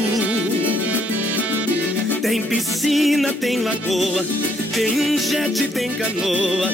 Tem piscina, tem lagoa, tem um jet, tem canoa,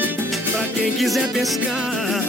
pra quem quiser pescar.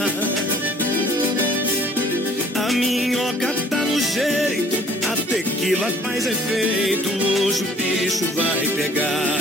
A minhoca tá no jeito, a tequila faz efeito. Hoje o bicho vai pegar.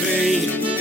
Vem, vem,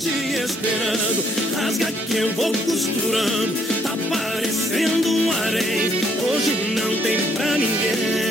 te esperando. Rasga que eu vou costurando. Tá parecendo um harém. Hoje não tem pra ninguém.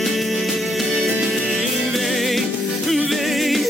Vem, vem,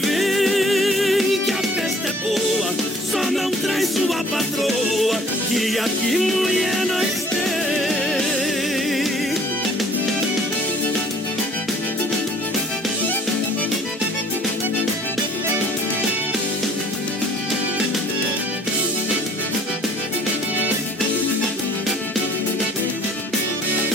vem, que a festa é boa. Só não traz sua patroa, que aqui mulher nós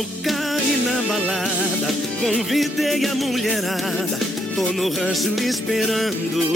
tem. Vamos cair na balada, convidei a mulherada, tô no rancho esperando.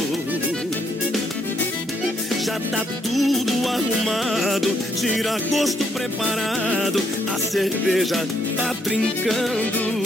Já tá tudo arrumado, tira gosto preparado, a cerveja tá trincando.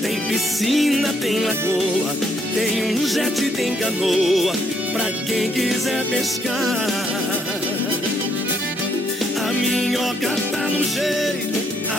Tem piscina, tem lagoa, tem um jet, tem canoa, pra quem quiser pescar. A minhoca tá no jeito,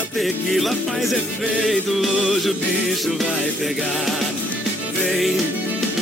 a tequila faz efeito. Hoje o bicho vai pegar. Vem,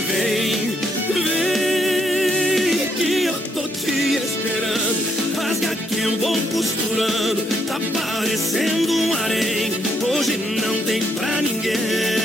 vem, vem, que eu tô te esperando. Rasga que eu vou costurando, tá parecendo um harém. Hoje não tem pra ninguém.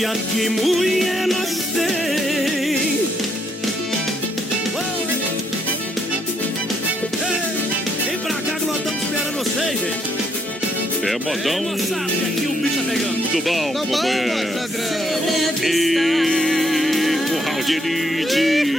Patroa, que aqui mulher nós tem. vocês, hein? É modão Moçada, e aqui o bicho tá pegando. do bom, Tá bom. E curral de elite.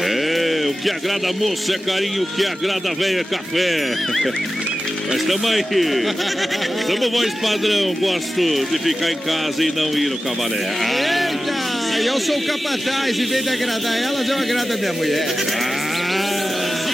É, o que agrada a moça é carinho, o que agrada a velha é café. Mas estamos aí. Estamos voz padrão. Gosto de ficar em casa e não ir no cabaré. Ah, Eita! E eu sou o capataz, em vez de agradar elas, eu agrado a minha mulher. ah.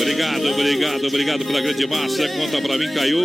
Obrigado, obrigado, obrigado pela grande massa. Conta pra mim, Caiu.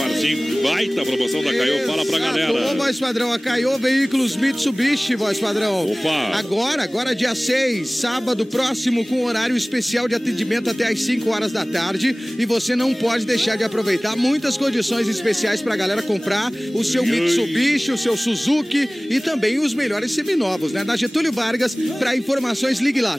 Barzinho, baita promoção da Caiu. Fala pra galera. Ô, voz padrão, a Caiô Veículos Mitsubishi, voz padrão. Opa. Agora, agora dia 6, sábado próximo, com horário especial de atendimento até às 5 horas da tarde. E você não pode deixar de aproveitar muitas condições especiais pra galera comprar o seu Mitsubishi, o seu Suzuki e também os melhores seminovos, né? Na Getúlio Vargas, pra informações, ligue lá,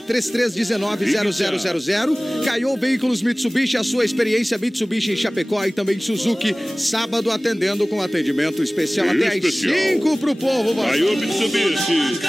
3319-0000. Caiô Veículos Mitsubishi, a sua experiência Mitsubishi em Chapecó e também Suzuki, sábado atendendo com atendimento especial até às Especial. 5 pro povo, voz Caiu Mitsubishi.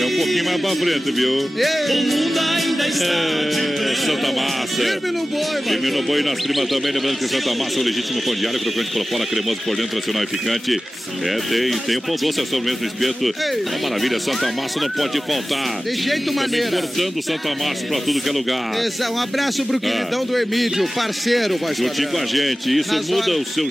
É um pouquinho mais pra frente, viu? Ei, mundo ainda está É, Santa Massa. firme no boi, no boi nas primas também, lembrando que Santa Massa é o legítimo pão diário, crocante por fora, cremoso por dentro, tradicional e picante. É, tem, tem o pão doce, a sobremesa no espeto. Ei. Uma maravilha, Santa Massa não pode faltar. De jeito Também maneira. cortando Santa Massa pra tudo que é lugar. Exa- Um abraço pro queridão do Emílio, parceiro, voz Juntinho com a gente, isso Nas muda horas- o seu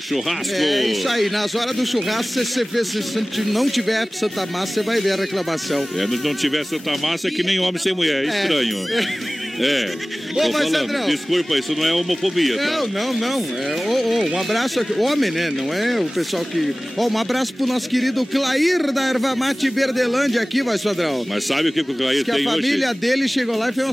churrasco. É isso aí, nas horas do churrasco, se você vê, se você não tiver Santa Massa, você vai ver a reclamação. É, não- não tiver Santa Massa é que nem homem sem mulher, é É. estranho. É, Ô, mas, Sandrão. desculpa, isso não é homofobia, tá? Não, não, não. É, ô, ô, um abraço aqui. Homem, né? Não é o pessoal que. Ó, um abraço pro nosso querido Clair da Erva Mate Verdelândia aqui, voz padrão. Mas sabe o que o Clair que a tem família hoje? dele chegou lá e foi uma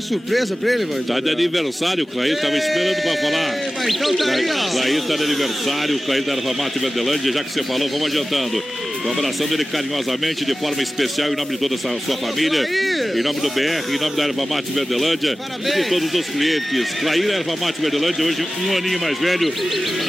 surpresa pra ele, voz Tá de aniversário, o Clair tava esperando pra falar. Mas então tá aí, ó. Clair tá de aniversário, o Clair da Erva Mate Verdelândia, já que você falou, vamos adiantando. Tô abraçando ele carinhosamente, de forma especial, em nome de toda a sua sua família, Clair! em nome do BR, em nome da Erva Mate Verdelândia Parabéns! e de todos os clientes. Clair Erva Mate Verdelândia, hoje um aninho mais velho,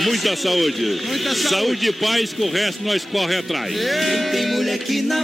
muita saúde. Muita saúde. e paz, que o resto nós corre atrás.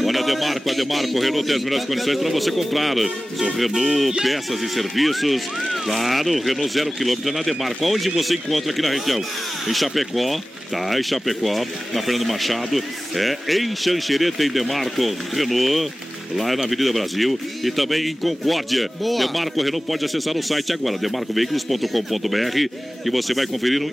Olha, Demarco, a Demarco Renault tem as melhores condições para você comprar seu Renault, peças e serviços. Claro, Renault zero quilômetro na Demarco. Onde você encontra aqui na região? Em Chapecó, tá? Em Chapecó, na Fernando Machado. É, em Xanxerê tem Demarco Renault. Lá na Avenida Brasil e também em Concórdia. Boa. Demarco Renault pode acessar o site agora, demarcoveículos.com.br e você vai conferir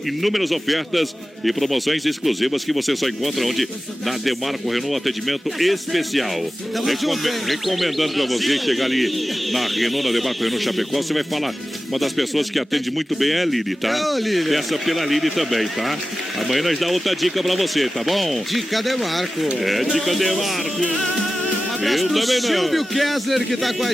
inúmeras ofertas e promoções exclusivas que você só encontra onde? Na Demarco Renault Atendimento Especial. Recome- recomendando para você chegar ali na Renault, na Demarco Renault Chapecó, você vai falar. Uma das pessoas que atende muito bem é a Lili, tá? Lili. Peça pela Lili também, tá? Amanhã nós dá outra dica para você, tá bom? Dica de Marco. É, dica Demarco. Um abraço Eu pro também não. Silvio Kessler que tá com a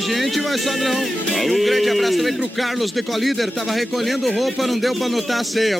gente, vai Sadrão. E um grande abraço também pro Carlos Decolíder, tava recolhendo roupa, não deu pra anotar a ceia.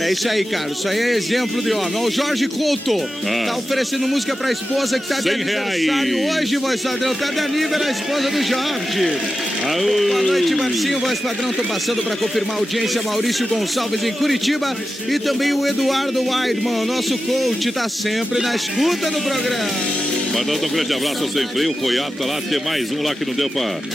É isso aí, Carlos. Isso aí é exemplo de homem. O Jorge Couto Ah. tá oferecendo música pra esposa que tá de aniversário reais. hoje, voz padrão. Tá de aniversário a esposa do Jorge. Aô. Boa noite, Marcinho, voz padrão. Tô passando pra confirmar a audiência. Maurício Gonçalves em Curitiba. E também o Eduardo Weidman, nosso coach, tá sempre na escuta do programa. Mandando um grande abraço ao Sem Freio, o Poiato tá lá, tem mais um lá que não deu pra.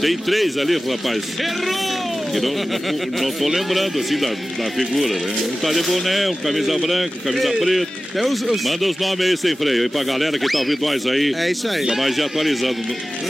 Tem três ali, rapaz. Errou! Não, não, não tô lembrando assim da, da figura, né? Um tá de boné, um camisa branca, um camisa preta. É os- os- Manda os nomes aí, Sem Freio, aí pra galera que tá ouvindo nós aí. É isso aí. Pra nós ir atualizando.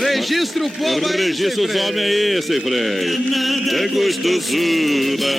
Registra o povo aí. Registra os nomes aí, Sem Freio. É gostosura.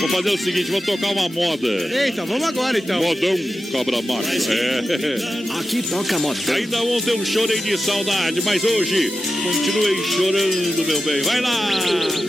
Vou fazer o seguinte, vou tocar uma moda. Eita, vamos agora então. Modão Cabra Macho. É. Aqui toca modão. Ainda ontem eu chorei de saudade, mas hoje continuei chorando, meu bem. Vai lá!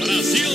Brasil!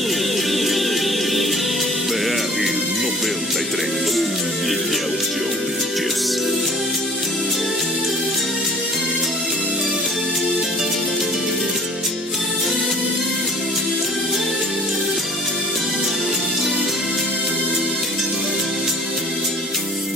BR 93. Ilhéus Mendes.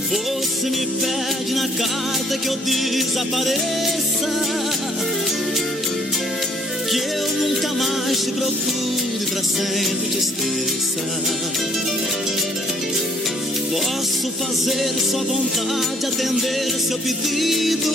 Você me pede na carta que eu desapareça. Que eu nunca mais te procure pra sempre te esqueça. Posso fazer sua vontade, atender seu pedido.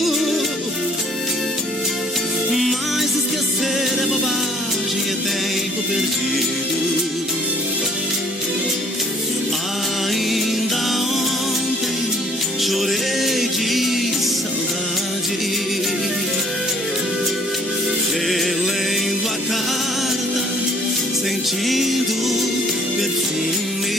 Mas esquecer é bobagem, é tempo perdido.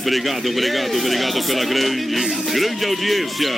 Obrigado, obrigado, obrigado pela grande, grande audiência.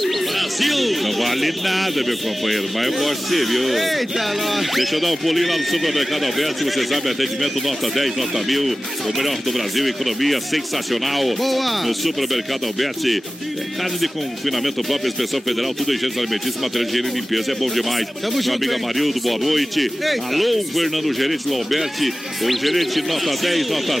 Brasil! Não vale nada, meu companheiro, mas eu gosto de você, viu? Eita, nós. Deixa eu dar um pulinho lá no supermercado Alberto. Se você sabe, atendimento nota 10, nota 1000. O melhor do Brasil, economia sensacional. Boa. No supermercado Alberti. É, Casa de confinamento próprio, inspeção federal, tudo em gêneros alimentícios, material de higiene e limpeza. É bom demais. Tamo Minha junto, amiga hein? Marildo, boa noite. Eita. Alô, Fernando, gerente do Alberti. O gerente nota 10, nota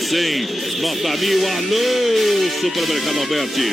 100, nota 1000. Alô, supermercado Alberti.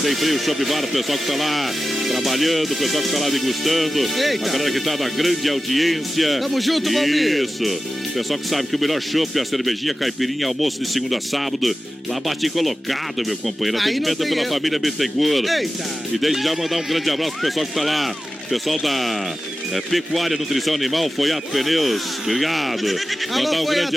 Sem frio, shopping bar, o pessoal que tá lá trabalhando, o pessoal que tá lá degustando. Eita. A galera que tá na grande audiência. Tamo junto, Valmir. Isso. O pessoal que sabe que o melhor chopp é a cervejinha, caipirinha, almoço de segunda a sábado. Lá bate colocado, meu companheiro. Atendimento tem pela erro. família Bittencourt. Eita. E desde já mandar um grande abraço pro pessoal que tá lá. Pessoal da é, Pecuária Nutrição Animal, Foiato Pneus. Obrigado. Alô, mandar um grande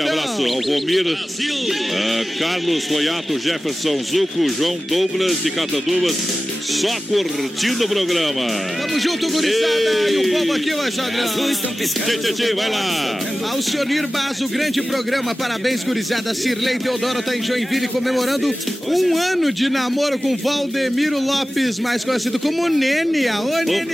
Foiatão. abraço ao Vomir, Brasil! ah, Carlos Foiato, Jefferson Zuco, João Douglas de Catanduvas. Só curtindo o programa. Tamo junto, gurizada. E o povo aqui, vai Sadrão. Tchê, tchê, tchê, vai lá. Alcionir Basso, grande programa. Parabéns, gurizada. Cirlei Teodoro tá em Joinville comemorando um ano de namoro com Valdemiro Lopes, mais conhecido como Nene. Ô, Nene,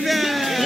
velho.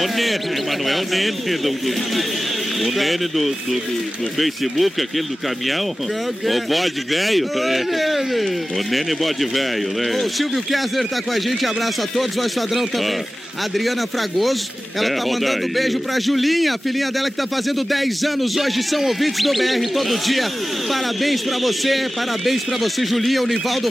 O Nene, mas não é o Nene do, do- o Nene do, do, do- do Facebook, aquele do caminhão. O bode velho. É. O Nene bode velho, O né? Silvio Kessler tá com a gente, abraço a todos, voz padrão também. Adriana Fragoso, ela Ah. É, tá mandando aí. beijo pra Julinha, a filhinha dela que tá fazendo 10 anos, hoje são ouvintes do BR todo dia. Parabéns pra você, parabéns pra você, Julinha. O Nivaldo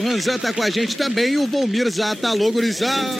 Ranzan tá com a gente também e o Volmir Zata, alô, gurizada.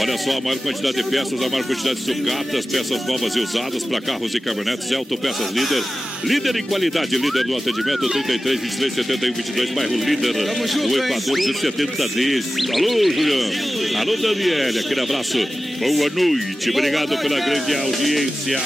Olha só, a maior quantidade de peças, a maior quantidade de sucatas, peças novas e usadas para carros e caminhonetes. Elton Peças Líder. Líder em qualidade, líder no atendimento 33, 23, 71, 22, bairro Líder. O? Equador 270 Ds. Alô, Julião. Alô, Daniele. Aquele abraço. Boa noite. Obrigado pela grande audiência.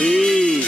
Uh.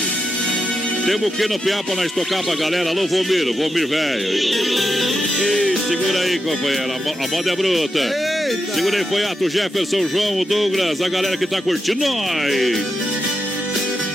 Temos que no PA pra nós tocar pra galera. Alô, Vomiro. Vomir, velho. Ei, segura aí, companheiro. A mo- A moda é bruta. Eita. Segura aí, Foiato, Jefferson, João, Douglas, a galera que tá curtindo nós.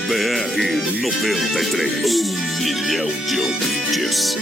BR 93. Um milhão de ouvintes.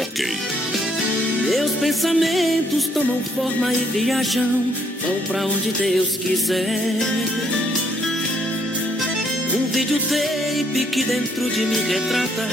Ok. Meus pensamentos tomam forma e viajam, vão pra onde Deus quiser. Um videotape que dentro de mim retrata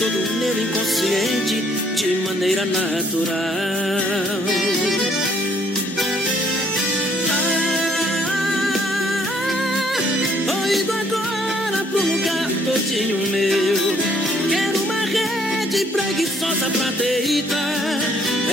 todo o meu inconsciente de maneira natural. Ah, tô indo agora pro lugar todinho meu. Quero uma rede preguiçosa pra deitar.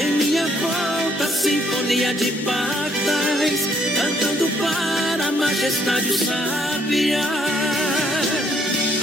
Em minha volta, sinfonia de pardais, cantando para a majestade o sábia,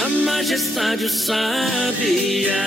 a majestade o sábia.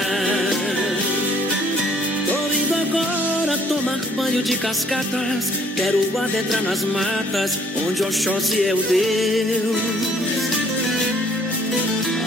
Tô indo agora tomar banho de cascatas, quero adentrar nas matas, onde Oxóssi é o Deus.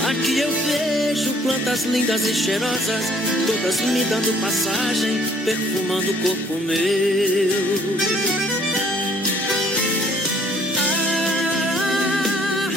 Aqui eu vejo plantas lindas e cheirosas, todas me dando passagem, perfumando o corpo meu. Ah,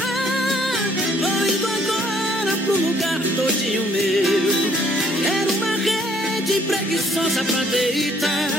Tô indo agora pro lugar todinho meu. Quero uma rede preguiçosa pra deitar.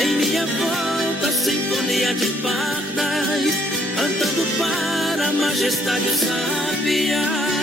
Em minha volta, sinfonia de pardais, cantando para a majestade o sábia a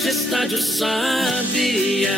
majestade o sabia.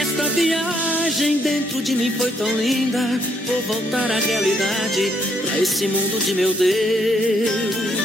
Esta viagem dentro de mim foi tão linda. Vou voltar à realidade, pra esse mundo de meu Deus.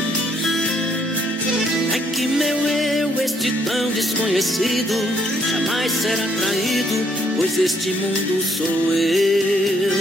Meu eu, este tão desconhecido, jamais será traído, pois este mundo sou eu.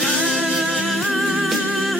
Ah,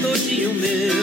todinho meu.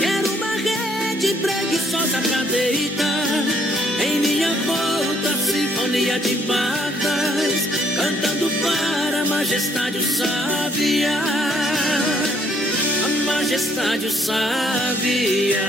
Quero uma rede preguiçosa pra deitar. Em minha volta, sinfonia de pardais, cantando para a majestade o sábia. Majestade o.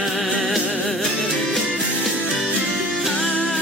Ah,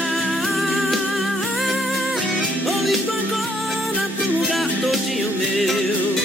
lugar todinho meu.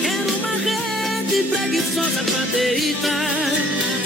Quero uma rede preguiçosa pra deitar.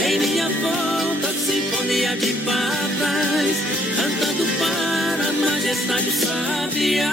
Em minha volta, sinfonia de pardais, cantando para a majestade o sábia.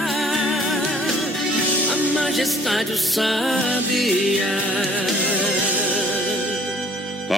A majestade o sábia.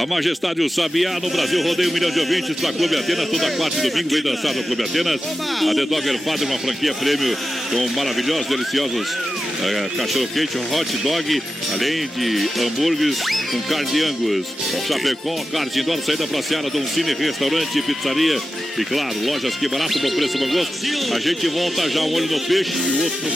A Majestade o Sabiá no Brasil rodeia um milhão de ouvintes para Clube Atenas. Toda quarta e domingo vem dançar no Clube Atenas. A The Dogger Father, uma franquia prêmio com maravilhosos, deliciosos eh, cachorro quente, hot dog, além de hambúrgueres com carne de angus. Chapecó, carne indoor, saída pra Seara, Dom Cine, restaurante, pizzaria e, claro, lojas que barato, bom preço, bom gosto. A gente volta já um olho no peixe e o outro no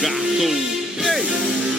gato.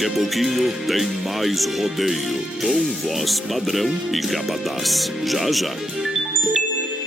Daqui a pouquinho tem mais rodeio com voz padrão e capataz. Já já.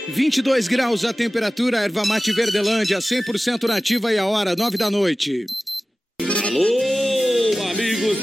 22 graus a temperatura, erva mate Verdelândia, 100% nativa e a hora, 9 da noite. Alô,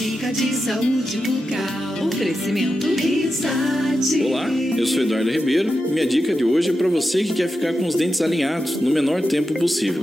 Dica de saúde bucal. Oferecimento Risate. Olá, eu sou Eduardo Ribeiro e minha dica de hoje é para você que quer ficar com os dentes alinhados no menor tempo possível.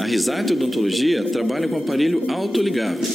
A Risate Odontologia trabalha com aparelho autoligável.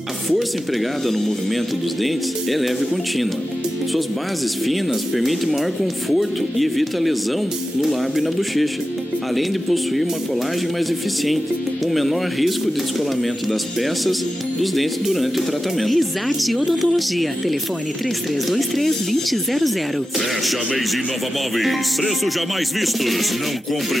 A força empregada no movimento dos dentes é leve e contínua. Suas bases finas permitem maior conforto e evita lesão no lábio e na bochecha, além de possuir uma colagem mais eficiente, com menor risco de descolamento das peças dos dentes durante o tratamento. Risate Odontologia. Telefone 3323-2000. Fecha mês Inova Móveis. Preços jamais vistos. Não compre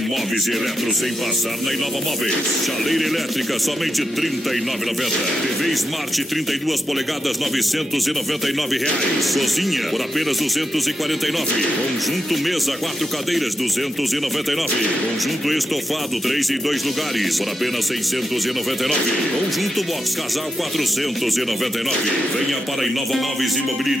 móveis e eletros sem passar na Inova Móveis. Chaleira elétrica somente R$ 39,90. TV Smart 32 polegadas 999 reais. Cozinha por apenas 249. Conjunto mesa quatro cadeiras 299. Conjunto estofado três e dois lugares por apenas apenas 699. Conjunto Box Casal 499. Venha para Inova Móveis e mobile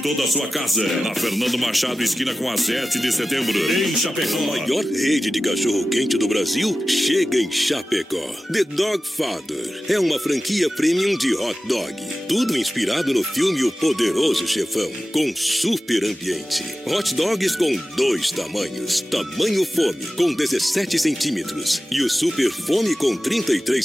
toda a sua casa. Na Fernando Machado, esquina com a 7 de setembro. Em Chapecó. A maior rede de cachorro-quente do Brasil chega em Chapecó. The Dog Father é uma franquia premium de hot dog. Tudo inspirado no filme O Poderoso Chefão, com super ambiente. Hot dogs com dois tamanhos. Tamanho fome, com 17 centímetros. E o super fome com 33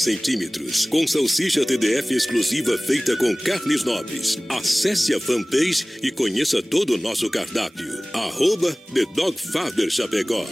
centímetros. Com salsicha TDF exclusiva feita com carnes nobres. Acesse a fanpage e conheça todo o nosso cardápio. Arroba The Dog Father Chapecó.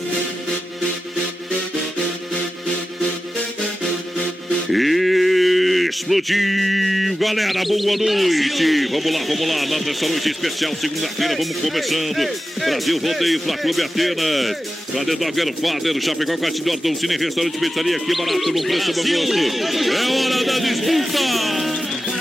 Explodiu, galera, boa noite. Vamos lá, vamos lá, nessa noite especial, segunda-feira, vamos começando. Brasil Rodeio, Fla Clube Atenas, pra The Dogger Father, Chapecó, Quartidor, Dom Cine, Restaurante, Pizzaria, aqui barato, no preço, bom gosto. É hora da disputa.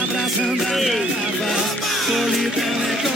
Abraçando a solidão é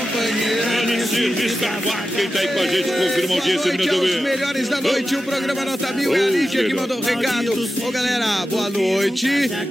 da Vaca, quem tá aí com a gente, confirma a audiência, melhores da noite, o programa Nota Mil é a Lígia que mandou o recado. Ô galera, boa noite.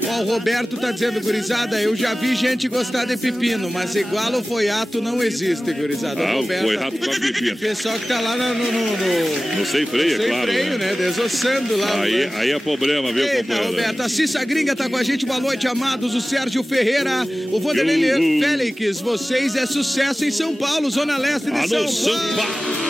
Ó, o Roberto tá dizendo, gurizada, eu já vi gente gostar de pepino, mas igual o foiato não existe, gurizada. Ah, o Roberto, foiato com pepino. Pessoal que tá lá no... no, no, no- No sem freio, é sem claro. freio, né? Desossando lá. Aí, né? aí é problema, viu, Eita? Roberto, a Cissa Gringa tá com a gente. Boa noite, amados. O Sérgio Ferreira, o Vanderlei. Félix. Vocês é sucesso em São Paulo, Zona Leste de Alô, São, São Paulo!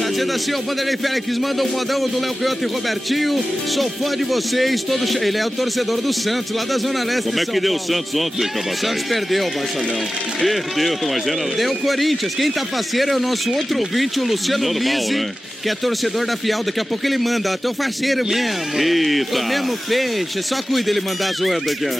Tá dizendo assim, o Vanderlei Félix manda um modão do Léo Coyote e Robertinho. Sou fã de vocês, todo che- ele é o torcedor do Santos, lá da Zona Leste Como de é que deu o Paulo. Santos ontem, Capataz? Santos perdeu, Marcelão. Perdeu, mas era... Deu o Corinthians. Quem tá parceiro é o nosso outro ouvinte, o Luciano Normal, Lise, né? que é torcedor da Fial. Daqui a pouco ele manda, ó, teu parceiro mesmo. Eita. O mesmo peixe. Só cuida ele mandar zoando aqui, ó.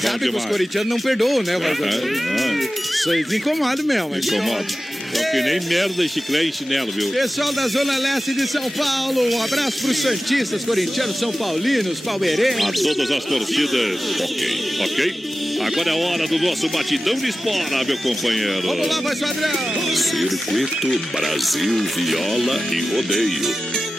Sabe que os demais. corintianos não perdoam, né, Marcelo? É, Isso aí desincomoda mesmo. mas Incomoda. Só que nem merda, chiclete e chinelo, viu? Pessoal da Zona Leste de São Paulo, um abraço pros Santistas, corintianos, São Paulinos, A palmeirenses. todas as torcidas. Ok. Ok? Agora é hora do nosso batidão de espora, meu companheiro. Vamos lá, vai, Padrão. Circuito Brasil Viola e Rodeio.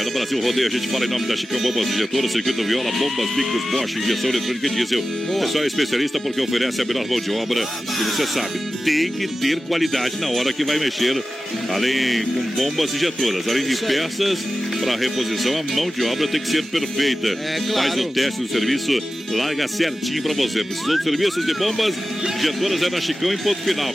É no Brasil Rodeio, a gente fala em nome da Chicão Bombas Injetoras, Circuito Viola, Bombas, Bicos, Bosch, Injeção Eletrônica e Diesel. O pessoal é especialista porque oferece a melhor mão de obra. E você sabe, tem que ter qualidade na hora que vai mexer, além com bombas injetoras, além de peças para reposição, a mão de obra tem que ser perfeita. É, claro. Faz o teste do serviço, larga certinho para você. Precisou de serviços de bombas injetoras é na Chicão em ponto final,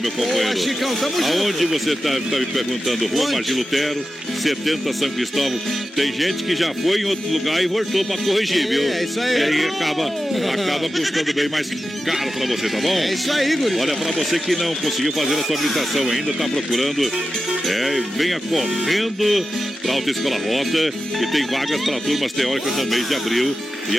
meu companheiro. Boa, Chicão, tamo junto. Aonde você está me perguntando? Rua? Margem Lutero, 70 São Cristóvão. Tem gente que já foi em outro lugar e voltou para corrigir, É, viu? é isso aí. E aí acaba, acaba custando bem mais caro para você, tá bom? É isso aí, guri. Olha, para você que não conseguiu fazer a sua habilitação ainda, está procurando, é, venha correndo para a Autoescola Rota, que tem vagas para turmas teóricas no mês de abril e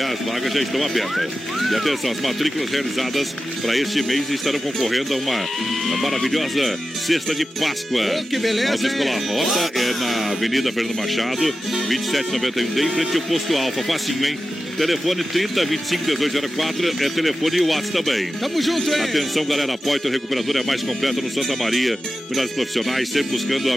as vagas já estão abertas. E atenção, as matrículas realizadas para este mês estarão concorrendo a uma, uma maravilhosa cesta de Páscoa. Oh, que beleza, A Autoescola hein? Rota é na Avenida Fernando Machado, 2791D, em frente ao posto Alfa. Facinho, hein? Telefone 30 25 1804 é telefone e WhatsApp também. Tamo junto, hein? Atenção, galera, a Poiter Recuperadora é a mais completa no Santa Maria. Melhores profissionais, sempre buscando a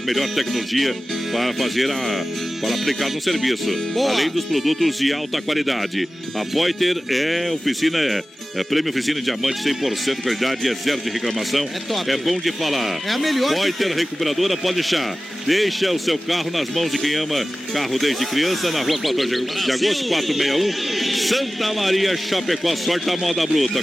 melhor tecnologia para fazer a. para aplicar no serviço. Boa. Além dos produtos de alta qualidade. A Poiter é oficina. É, é prêmio oficina diamante 100% qualidade, é zero de reclamação. É top. É bom de falar. É a melhor tem. Recuperadora pode deixar. Deixa o seu carro nas mãos de quem ama carro desde criança, na rua 14 de agosto, 461, Santa Maria, Chapecó. Sorte a moda bruta,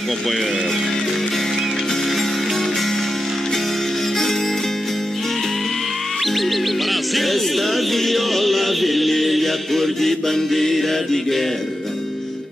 companheiro. Esta viola vermelha, cor de bandeira de guerra,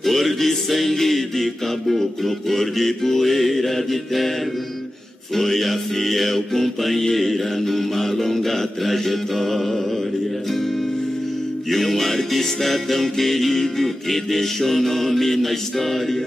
cor de sangue de caboclo, cor de poeira de terra, foi a fiel companheira numa longa trajetória. De um artista tão querido que deixou nome na história,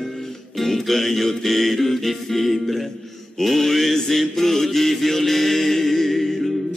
um canhoteiro de fibra, um exemplo de violeiro.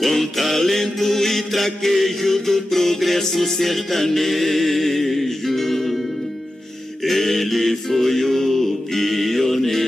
Com talento e traquejo do progresso sertanejo, ele foi o pioneiro.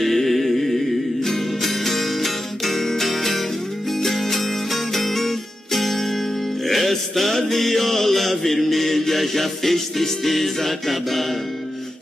Esta viola vermelha já fez tristeza acabar.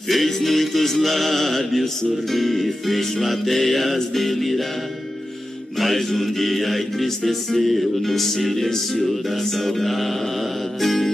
Fez muitos lábios sorrir, fez plateias delirar. Mas um dia entristeceu no silêncio da saudade.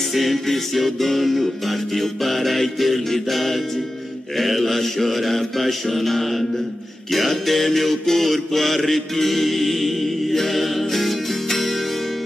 Sempre seu dono partiu para a eternidade, ela chora apaixonada, que até meu corpo arrepia.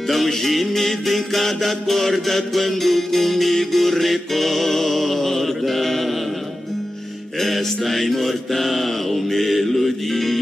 Tão gemido em cada corda quando comigo recorda esta imortal melodia.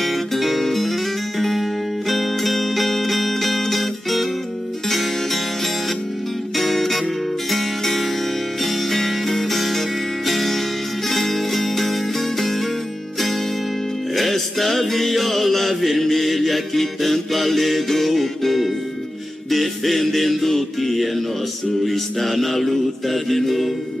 Alegrou o povo, defendendo o que é nosso, está na luta de novo.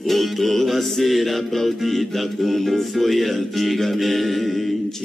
Voltou a ser aplaudida como foi antigamente.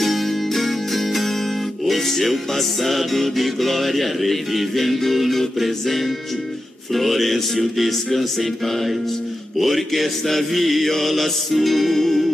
O seu passado de glória revivendo no presente. Florencio descansa em paz, porque esta viola sua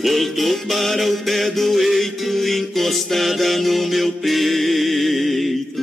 Voltou para o pé do eito, encostada no meu peito.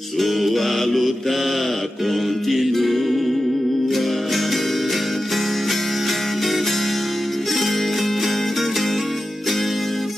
Sua luta continua.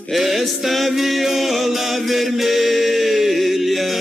Esta viola vermelha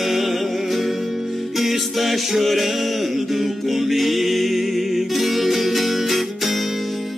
está chorando comigo.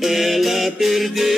Ela perdeu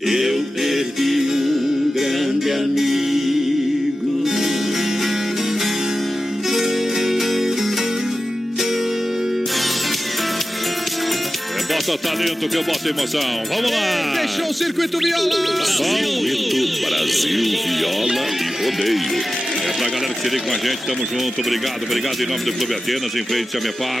talento que eu boto emoção. Vamos lá. Fechou o circuito viola. Circuito Brasil Viola e Rodeio. É pra galera que se liga com a gente, tamo junto, obrigado, obrigado em nome do Clube Atenas, em frente a Mepar.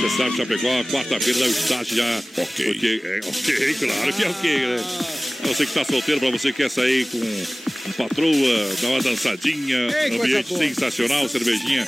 Você sabe, Chapecó, quarta-feira dá o start já. Ok. Ok, é, ok, claro que é ok, né? Pra Você que tá solteiro, pra você que quer sair com, patroa, dar uma dançadinha, Ei, ambiente sensacional, cervejinha,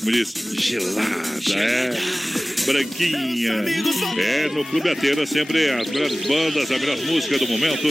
como diz, gelada, é. Branquinha. É, no Clube Atenas, sempre as melhores bandas, as melhores músicas do momento.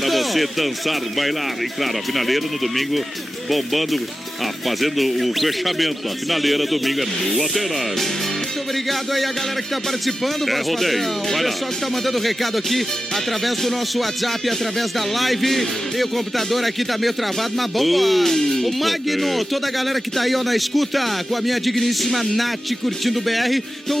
Pra você dançar, bailar. E claro, a finaleira no domingo, bombando, ah, fazendo o fechamento. A finaleira domingo é no Atenas. Muito obrigado aí a galera que tá participando. É, rodeio. O lá. pessoal que tá mandando recado aqui através do nosso WhatsApp, através da live. E o computador aqui tá meio travado, mas vamos lá. Uh, O Magno, toda a galera que tá aí ó, na escuta com a minha digníssima Nath curtindo o BR. Tô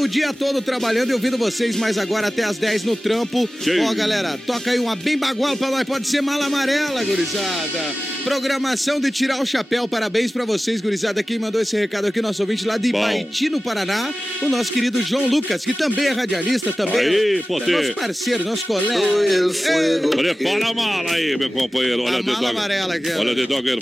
o dia todo trabalhando e ouvindo vocês, mas agora até as 10 no trampo. Ó, galera, toca aí uma bem bagual pra nós. Pode ser mala amarela, gurizada. Programação de tirar o chapéu. Parabéns pra vocês, gurizada. Quem mandou esse recado aqui, nosso ouvinte lá de Bom. Ibaiti, no Paraná, o nosso querido João Lucas, que também é radialista, também Aí, é nosso parceiro, nosso colega. É, Prepara a mala aí, meu companheiro. Olha A mala Dogger- amarela aqui. Olha The Dogger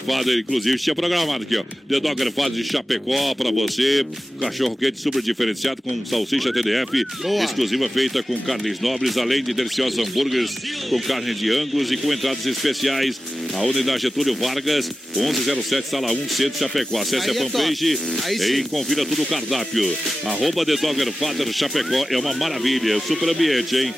Father, inclusive, tinha programado aqui, ó. The Dogger Father de Chapecó pra você. Cachorro quente super diferenciado com salsicha TDF, Boa. exclusiva feita com carnes nobres, além de deliciosos hambúrgueres com carne de angus e com entradas especiais. A unidade Getúlio Vargas, 1107, sala 1, Centro Chapecó. Acesse Aí a é fanpage. Aí e confira tudo o cardápio. Arroba The Dogger Father Chapecó é uma maravilha. Super ambiente, hein?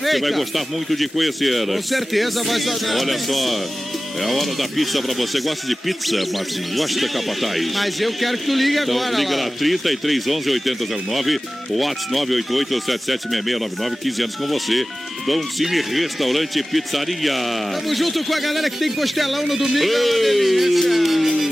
Você vai gostar muito de conhecer. com certeza vai. Olha só, é a hora da pizza pra você. Gosta de pizza, Marcinho? Gosta da capataz? Mas eu quero que tu ligue Então agora liga lá. lá, 3311 8009, o WhatsApp 988 776699, 15 anos com você. Dom Cine Restaurante e Pizzaria. Tamo junto com a galera que tem costelão no domingo. é uma delícia.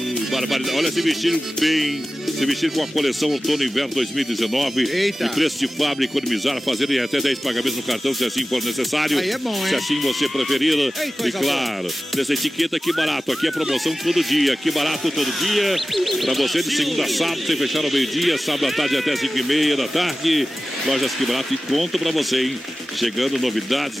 Barbaridade. Olha, se vestir bem, se vestir com a coleção Outono e Inverno 2019. Eita. E preço de fábrica, economizar, fazer em até 10 pagamentos no cartão, se assim for necessário. Aí é bom, Se hein? assim você preferir. Ei, E claro, nessa etiqueta que barato. Aqui é promoção todo dia. Que barato todo dia. Pra você de segunda a sábado, sem fechar ao meio-dia, sábado à tarde até 5 e meia da tarde. Lojas Que Barato e conto pra você, hein? Chegando novidades,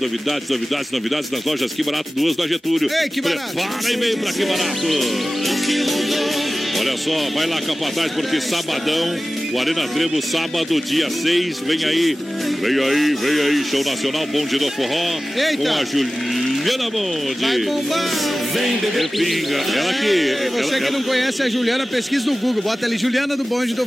novidades, novidades, novidades nas lojas Que Barato, duas da Getúlio. Ei, Que Barato. Prepara e vem pra Que Barato. Olha só, vai lá capataz, porque sabadão, o Arena Trevo, sábado, dia 6, vem aí, vem aí, vem aí, show nacional, Bonde do Forró, Eita. com a Juliana Bonde. Vai bombar! Vem, bebê pinga. Ela que... Ei, você ela- que não conhece a Juliana, pesquisa no Google. Bota ali Juliana do Bonde do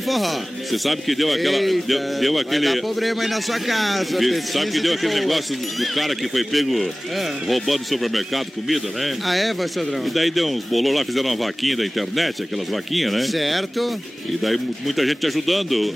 Forró. Você sabe que deu aquela... Eita, deu, deu aquele... Vai dar problema aí na sua casa. Sabe que deu de aquele boa. negócio do cara que foi pego É. roubando no supermercado comida, né? Ah, é, vai, Sandrão? E daí deu uns bolou lá, fizeram uma vaquinha da internet, aquelas vaquinhas, né? Certo. E daí mu- muita gente ajudando.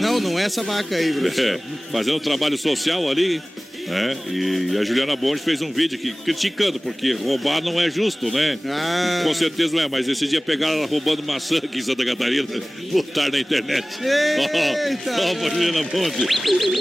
Não, não é essa vaca aí, Bruno. É, fazendo trabalho social ali, né? E a Juliana Bonde fez um vídeo que, criticando, porque roubar não é justo, né? Ah. Com certeza não é, mas esse dia pegaram ela roubando maçã aqui em Santa Catarina, botaram na internet. Eita! Ó, ó, Juliana Bonde.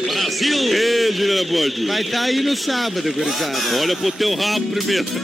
Brasil! Ei, Juliana Bonde. Vai estar aí no sábado, gurizada. Olha pro teu rabo primeiro.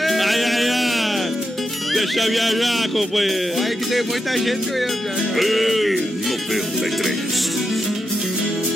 Ai, ai, ai. Deixa viajar, companheiro. Olha que tem muita gente que eu ia viajar. 93.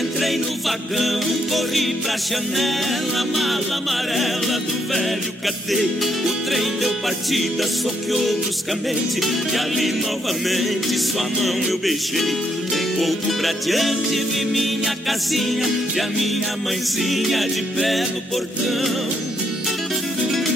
Entrei no vagão, corri pra janela, mala amarela do velho catei. O trem deu partida, soqueou bruscamente, e ali novamente sua mão eu beijei. Um pouco pra diante vi minha casinha e a minha mãezinha de pé no portão.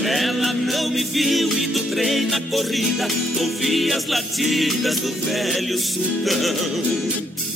Ela não me viu e do trem na corrida ouvi as latidas do velho sultão.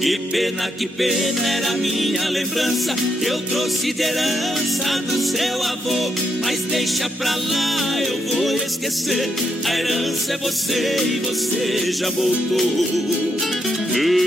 Que pena, que pena era minha lembrança eu trouxe de herança do seu avô. Mas deixa pra lá, eu vou esquecer. A herança é você e você já voltou. Uh!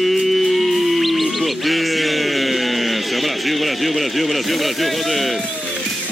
Brasil, Brasil, Brasil, Brasil, Brasil, rodeio.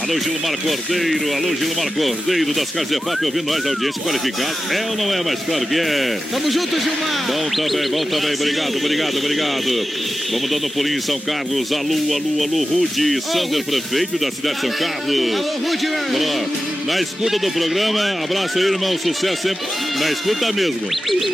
Alô, Gilmar Cordeiro, alô, Gilmar Cordeiro das Casas de FAP, ouvindo nós, audiência qualificada. É ou não é? Mas claro que é. Tamo junto, Gilmar. Bom também, bom também. Obrigado, obrigado, obrigado. Vamos dando um pulinho em São Carlos. Alô, alô, alô, Rude, Sander, prefeito da cidade de São Carlos. Alô, Rude, meu. Bora. Na escuta do programa, abraço aí, irmão. Sucesso sempre. Na escuta mesmo.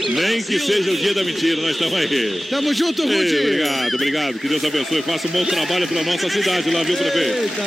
Nem que seja o dia da mentira, nós estamos aí. Tamo junto, Rude. Ei, obrigado, obrigado. Que Deus abençoe. Faça um bom trabalho para nossa cidade lá, viu, prefeito? Eita,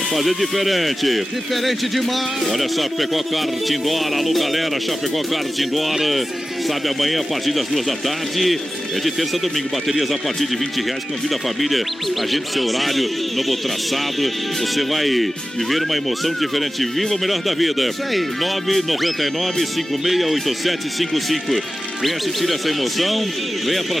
Fazer diferente. diferente demais. Olha só, Chapecó Karting Dora. Alô, galera, Chapecó Karting Dora. Sabe, amanhã, a partir das duas da tarde, É de terça a domingo, baterias a partir de 20 reais. Convida a família, agende seu horário, novo traçado. Você vai viver uma emoção diferente. Viva o melhor da vida. Isso aí. 999 568755. Venha sentir essa emoção. Venha para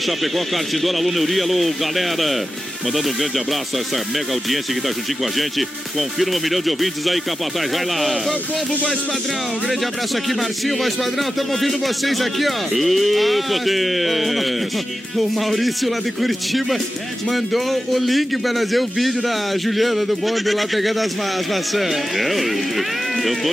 Chapecó, Cartidora, Alô Neuri, alô galera. Mandando um grande abraço a essa mega audiência que está juntinho com a gente. Confirma um milhão de ouvintes aí, Capataz. Vai lá. Povo, povo, voz padrão. Um grande abraço aqui, Marcinho, voz padrão. Estamos ouvindo vocês aqui, ó. Ô, Ah, potência. o, o Maurício lá de Curitiba mandou o link para ver o vídeo da Juliana do bonde lá pegando as, ma as maçãs. Eu, eu tô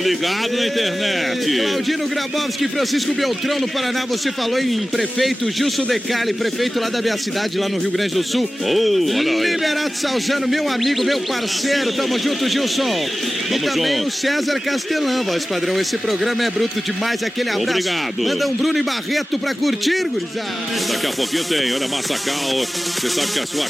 ligado na internet. Claudino Grabowski, Francisco Beltrão, no Paraná. Você falou em prefeito Gilson Decali, prefeito lá da minha cidade, lá no Rio Grande do Sul. Oh. Liberato Salzano, meu amigo, meu parceiro. Tamo junto, Gilson. e Tamo também junto. o César Castelã, voz padrão. Esse programa é bruto demais. Aquele abraço. Obrigado. Manda um Bruno e Barreto pra curtir, gurizada. Daqui a pouquinho tem, olha, Massacal. Você sabe que a sua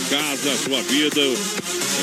casa, a sua vida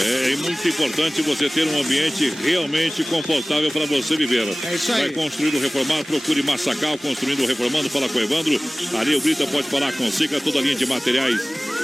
é muito importante você ter um ambiente realmente confortável para você viver. É isso aí. Vai construir ou reformar, procure Massacal, construindo ou reformando, fala com o Evandro. Ali o Brita pode falar com Siga, toda a linha de materiais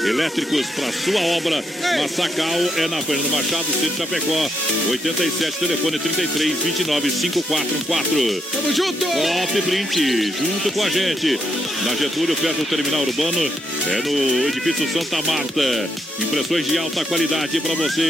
elétricos para sua obra. Massacal é na Fernando Machado, Centro Chapecó. 87, telefone 33 29 5414. Tamo junto! Top Print, junto com a gente. Na Getúlio, perto do terminal urbano, é no edifício Santa Marta. Impressões de alta qualidade para você.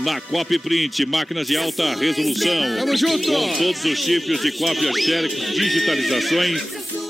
Na Cop Print, máquinas de alta resolução. Tamo junto. Com todos os tipos de cópia, xerox, digitalizações,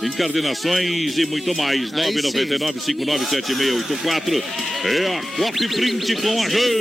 encardenações e muito mais. 999 597684 É a Cop Print com a gente.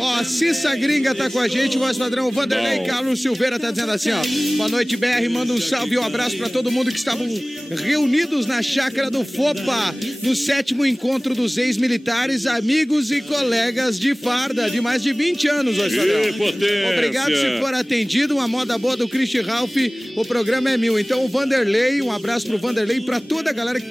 Ó, a Cissa Gringa tá com a gente, voz padrão. Vanderlei. Carlos Silveira tá dizendo assim, ó. Boa noite, BR. Manda um salve e um abraço pra todo mundo que estavam reunidos na chácara do FOPA, no sétimo encontro dos ex-militares, amigos e colegas de farda de mais de 20 anos, voz padrão. Obrigado se for atendido. Uma moda boa do Christian Ralph. O programa é mil. Então, o Vanderlei, um abraço pro Vanderlei e pra toda a galera que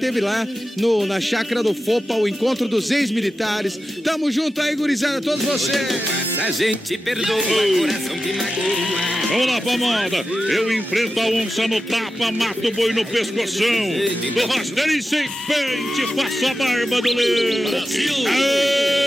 teve lá no, na chácara do FOPA, o encontro dos ex-militares. Tamo junto aí, gurizada, todos vocês. A gente perdoa, coração que magoa. Vamos lá, Pamada. Eu enfrento a onça no tapa, mato o boi no pescoção. Do rasteiro sem pente, faço a barba do leão. Aê,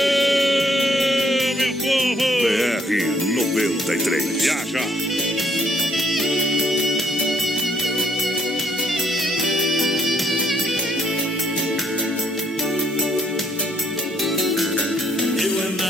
meu povo! BR 93. Viaja.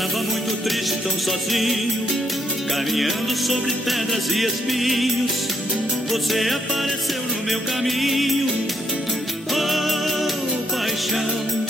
Eu andava muito triste, tão sozinho, caminhando sobre pedras e espinhos. Você apareceu no meu caminho, oh paixão,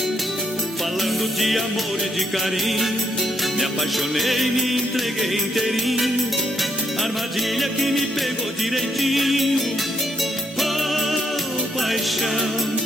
falando de amor e de carinho. Me apaixonei, me entreguei inteirinho, armadilha que me pegou direitinho, oh paixão.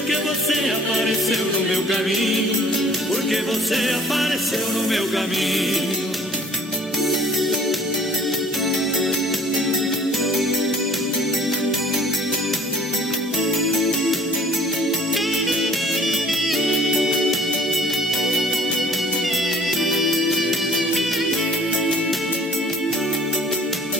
Porque você apareceu no meu caminho. Porque você apareceu no meu caminho.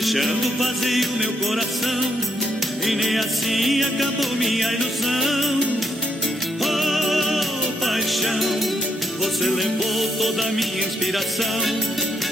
Deixando vazio meu coração. E nem assim acabou minha ilusão. Oh, paixão, você levou toda a minha inspiração.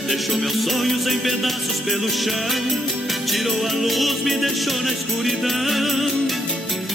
Deixou meus sonhos em pedaços pelo chão. Tirou a luz, me deixou na escuridão.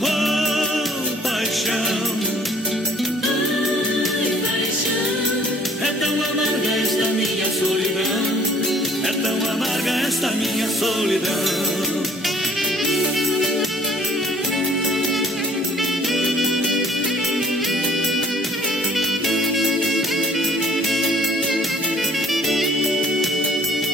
Oh, paixão. É tão amarga esta tão amarga esta minha solidão.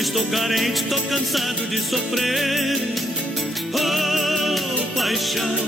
Estou carente, tô cansado de sofrer. Oh, paixão,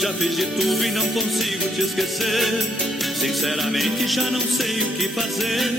já fiz de tudo e não consigo te esquecer. Sinceramente, já não sei o que fazer.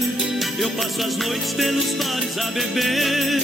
Eu passo as noites pelos bares a beber.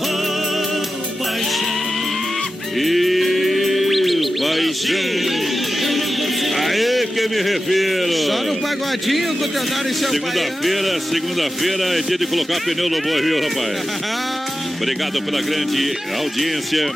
Oh, paixão. E paixão. Que me refiro. Só no pagodinho com o Teodoro e seu Segunda-feira, segunda-feira é dia de colocar pneu no boi, viu, rapaz? Obrigado pela grande audiência.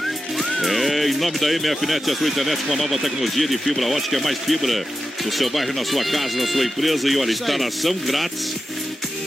É, em nome da MFNet, a sua internet com a nova tecnologia de fibra ótica, é mais fibra no seu bairro, na sua casa, na sua empresa. E olha, instalação grátis,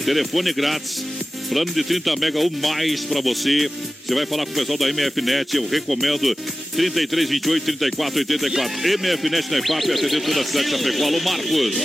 telefone grátis, plano de 30 mega ou mais para você. Você vai falar com o pessoal da MFNet, eu recomendo 33, 28, 34, 84. MFNet na IFAP, atendendo toda a cidade de Chapecó. Alô, Marcos.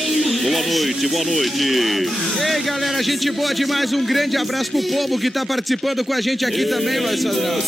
Boa noite, boa noite. Ei, galera, gente boa demais. Um grande abraço pro povo que tá participando com a gente aqui também, vai Sadrão.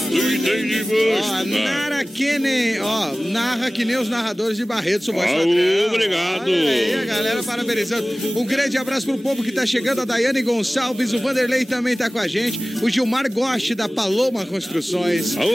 Ó, Nara Kenen, ó, narra que nem os narradores de Barretos, o voz Ah, padrão. obrigado. Aí, a galera parabenizando. Um grande abraço pro povo que tá chegando, a Daiane Gonçalves, o Vanderlei também tá com a gente, o Gilmar Goste da Paloma Construções. Alô,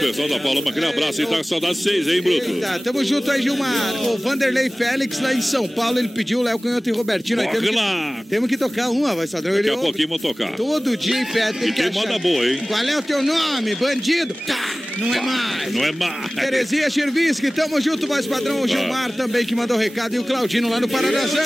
pessoal da Paloma, aquele abraço aí, tá com saudade de vocês, hein, Bruto? Tá, tamo junto aí, Gilmar. O Vanderlei Félix lá em São Paulo, ele pediu o Léo Canhoto e Robertino. aí Corre temos que- lá. Temos que tocar uma, vai Sadrão. Daqui Ele a pouquinho vou tocar. Todo dia em pé, tem E que tem achar. moda boa, hein? Qual é o teu nome, bandido? Tá, não é mais. Não é mais. Terezinha Chervisky, tamo junto, voz padrão. O Gilmar também que mandou recado e o Claudino lá no Paranazão.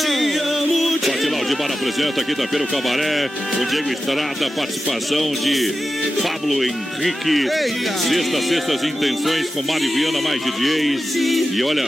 Forte Laudimar apresenta quinta-feira o Cabaré, o Diego Estrada, participação de Pablo Henrique. Eita. Sexta, sextas intenções com Mário Viana, mais DJs. E olha,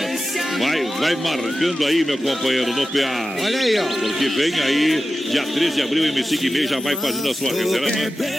vai, vai marcando aí, meu companheiro, no PA. Olha aí, ó. Porque vem aí, dia 13 de abril, MC Guimê já vai fazendo a sua reserva.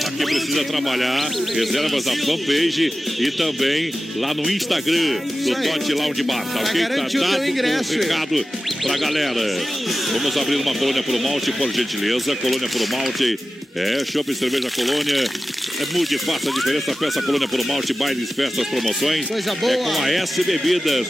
Aqui precisa trabalhar, reservas na fanpage e também lá no Instagram do. Tote Lounge Bar. Tá Pra ok? o Tá dado ingresso, o recado pra galera. Vamos abrir uma colônia pro malte, por gentileza. Colônia pro malte. É, Shopping Cerveja Colônia. É mude, faça a diferença. Peça Colônia pro malte, bailes, festas, promoções. Coisa boa. É com a S Bebidas.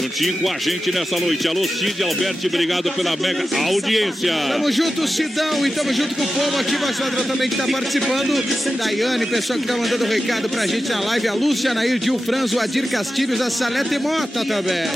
Juntinho com a gente nessa noite. Alô, Cid Alberti, obrigado pela mega audiência. Tamo junto, Sidão, e tamo junto com o povo aqui, voz padrão também que tá participando. Daiane, pessoal que tá mandando recado pra gente na live. A Lúcia, Nair, Dil Franzo, Adir Castilhos, a Salete Mota também.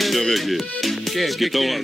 Deixa eu ver aqui. Que, que estão lá.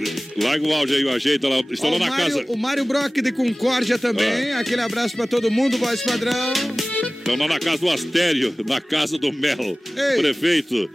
Larga o áudio aí, ajeita lá. Estão Ó, lá o na Mário- casa. O Mário Brock de Concórdia também. Aquele abraço pra todo mundo, voz padrão. Estão lá na casa do Astério, na casa do Mel. Ei. Prefeito.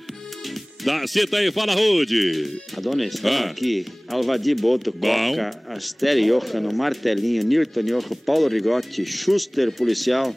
Dá, senta aí, fala, Rude. Adonis, estamos Ah. aqui. Alvadi Boto, Coca, Astério Johan, Martelinho, Nilton Johan, Paulo Rigotti, Schuster, policial.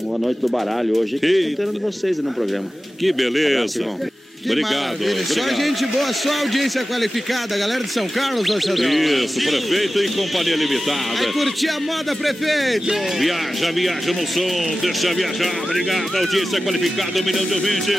Boa noite do baralho hoje. Estou esperando vocês aí no programa. Que beleza. Abraço. Que Obrigado, maravilha. Só obrigado. gente boa, só audiência qualificada. Galera de São Carlos, padrão. Isso, prefeito e companhia Vai limitada. curtir a moda, prefeito. Viaja, viaja no som, deixa viajar. Obrigado, audiência qualificada, um milhão de ouvintes.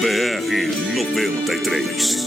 BR 93.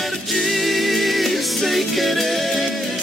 Perdi sem querer,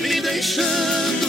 me deixando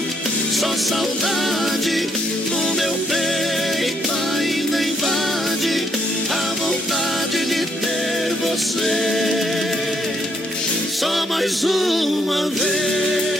só saudade no meu peito ainda invade a vontade de ter você só mais uma vez.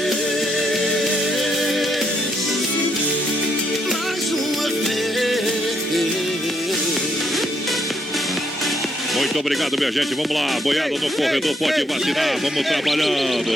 Obrigado, minha gente. Vamos lá, boiada no corredor, pode vacinar. Vamos trabalhando.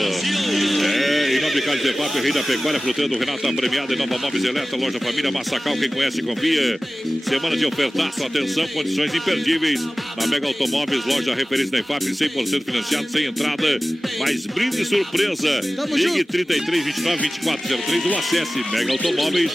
É, em nome de Carlos de Papo, Rei da Pecuária, fruteiro Renato, tá premiado em Nova Móveis Eletro, loja Família Massacal, quem conhece, confia. Semana de ofertaço, atenção, condições imperdíveis. Na Mega Automóveis, loja referência da IFAP, 100% financiado, sem entrada. Mais brinde surpresa. Ligue 33 29 2403 ou acesse Mega Automóveis,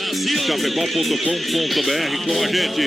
chapecó.com.br com a gente.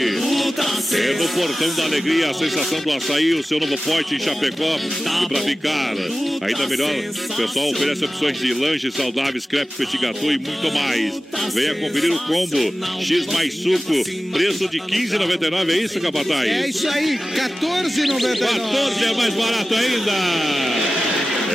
É no Portão da Alegria, a sensação do açaí, o seu novo forte em Chapecó. E pra ficar ainda melhor, o pessoal oferece opções de lanches saudáveis, crepe, petit gâteau e muito mais. Venha conferir o combo X mais suco, preço de R$ 15,99. É isso, Capataz? É isso aí, 14,99. 14 é mais barato ainda.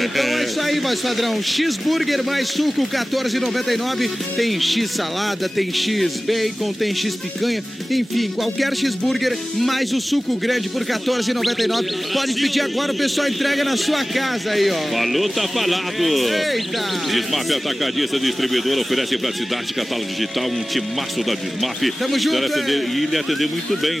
Então é isso aí, voz padrão. X-Burger mais suco, 14,99. Tem X salada, tem X bacon, tem X picanha. Enfim, qualquer X-Burger mais o suco grande por 14,99. Pode pedir agora, o pessoal entrega na sua casa aí, ó. Falou, tá falado. Eita! Desmaf Atacadista Distribuidor oferece para a cidade catálogo digital um timaço da Desmaf. Tamo junto, atender, é. E lhe atender muito bem,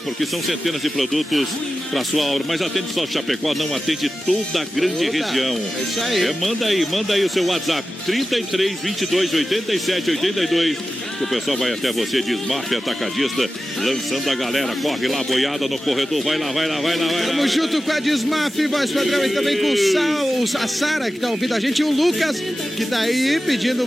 porque são centenas de produtos para sua obra. Mas atende só Chapecó, não atende toda a grande Toda. região. É isso aí. É, manda aí, manda aí o seu WhatsApp. 33 22 87 82. Que o pessoal vai até você, Desmaf Atacadista, lançando a galera. Corre lá, boiada no corredor. Vai lá, vai lá, vai lá, vai lá. Tamo junto com a Desmaf, voz padrão, e também com o Sal, a Sara, que tá ouvindo a gente, e o Lucas, que tá aí pedindo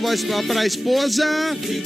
voz pra, esposa.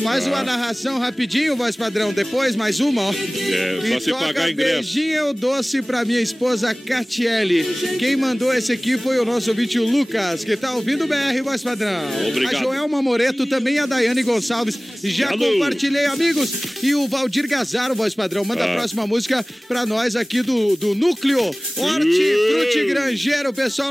Mais uma narração rapidinho, voz padrão. Depois, mais uma, ó. É, só e se toca pagar ingresso. beijinho doce pra minha esposa Catiele. Quem mandou esse aqui foi o nosso ouvinte, o Lucas, que tá ouvindo o BR, voz padrão. Obrigado. A Joelma Moreto, também a Daiane Gonçalves. Já. Compartilhei, amigos. E o Valdir Gazaro, voz padrão, manda a Ah. próxima música pra nós aqui do, do Núcleo. Hortifruti Grangeiro, o pessoal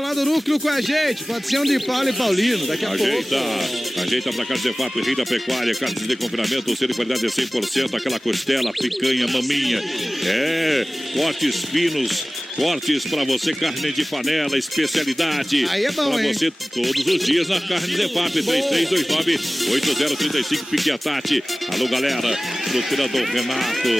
lá do Núcleo com a gente. Pode ser um de Paulo e Paulino, daqui a Ajeita, pouco. ajeita pra Carne Zefap, Rei da Pecuária, carnes de confinamento, o selo de qualidade é 100%, aquela costela, picanha, maminha. É, cortes finos, cortes pra você, carne de panela, especialidade. Aí é bom, hein? você todos os dias na Carne Zefap, 3329-8035, Pique a Tati. Alô, galera, fruteira do Renato.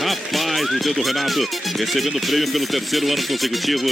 Rapaz, fruteira do Renato, recebendo prêmio pelo terceiro ano consecutivo.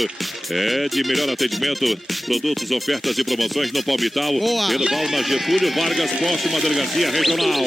É, de melhor atendimento, produtos, ofertas e promoções no Palmital. Boa. Erval na Getúlio Vargas, próxima delegacia regional.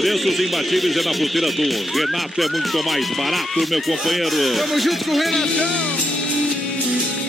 Preços imbatíveis é na fruteira do Renato, é muito mais barato, meu companheiro. Tamo junto com o Renatão.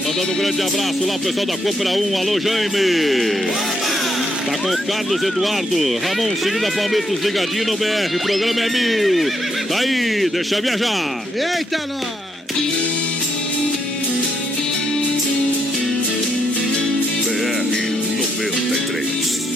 Mandando um grande abraço lá, o pessoal da Compra 1. Alô, Jaime. Tá com o Carlos Eduardo. Ramon, segunda Palmeiras, ligadinho no BR. O programa é mil. Tá aí, deixa viajar. Eita, nós! BR 93.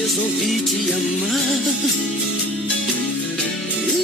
Resolvi te amar.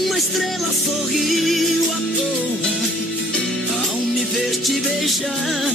Uma estrela sorriu à toa ao me ver te beijar.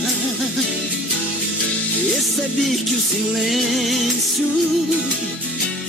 Percebi que o silêncio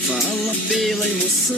fala pela emoção.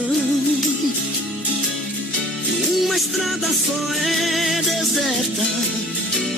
Uma estrada só é deserta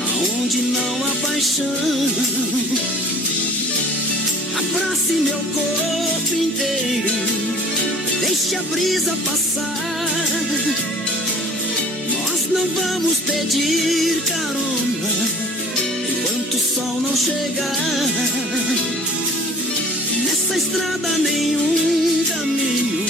aonde não há paixão. Abrace meu corpo inteiro, deixe a brisa passar. Nós não vamos pedir carona enquanto o sol não chegar. Nessa estrada nenhum caminho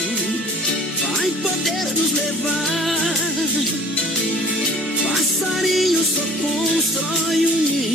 vai poder nos levar. Passarinho só constrói um ninho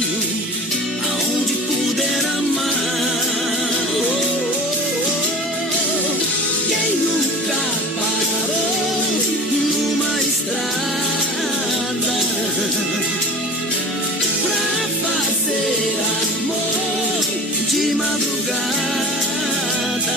madrugada?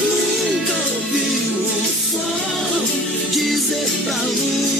Nunca ouviu o sol dizer pra lua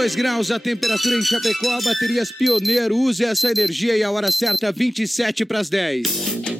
22 graus a temperatura em Chapecó, baterias Pioneiro, use essa energia e a hora certa 27 para as 10.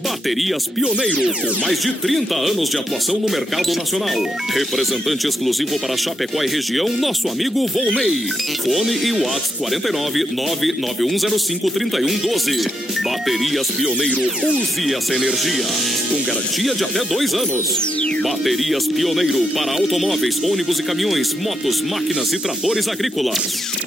Baterias Pioneiro, com mais de 30 anos de atuação no mercado nacional. Representante exclusivo para Chapecó e região, nosso amigo Volney. Fone e WhatsApp 49 99105 3112. Baterias Pioneiro, use essa energia. Com garantia de até dois anos. Baterias Pioneiro para automóveis, ônibus e caminhões, motos, máquinas e tratores agrícolas.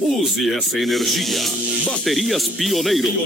Use essa energia. Baterias Pioneiro.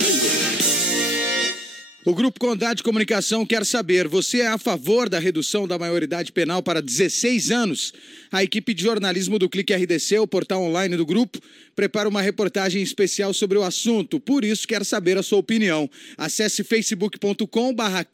O Grupo Condade Comunicação quer saber: você é a favor da redução da maioridade penal para 16 anos? A equipe de jornalismo do Clique RDC, o portal online do grupo, prepara uma reportagem especial sobre o assunto. Por isso, quer saber a sua opinião. Acesse facebook.com/barra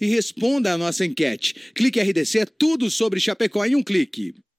e responda à nossa enquete. Clique RDC é tudo sobre Chapecó em um clique.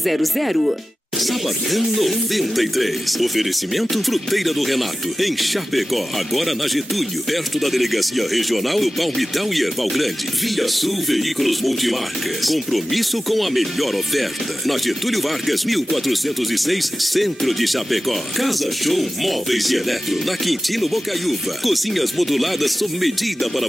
3328-3100. Sabadão 93. Oferecimento Fruteira do Renato, em Chapecó. Agora na Getúlio, perto da Delegacia Regional do Palmital e Erval Grande. Via Sul Veículos Multimarcas. Compromisso com a melhor oferta. Na Getúlio Vargas, 1406, Centro de Chapecó. Casa Show Móveis e Eletro. Na Quintino Bocaiúva. Cozinhas moduladas sob medida para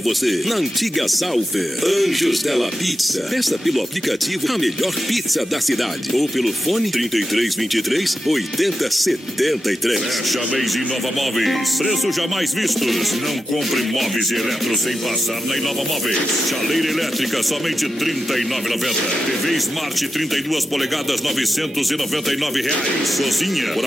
você. Na antiga Salver. Anjos Della Pizza. Peça pelo aplicativo a melhor pizza da cidade. Ou pelo fone 3323 8073. Fecha mês Inova Móveis. Preços jamais vistos. Não compre móveis e eletro sem passar na Inova Móveis. Chaleira elétrica somente R$ 39,90. TV Smart 32 polegadas 999 reais. Cozinha por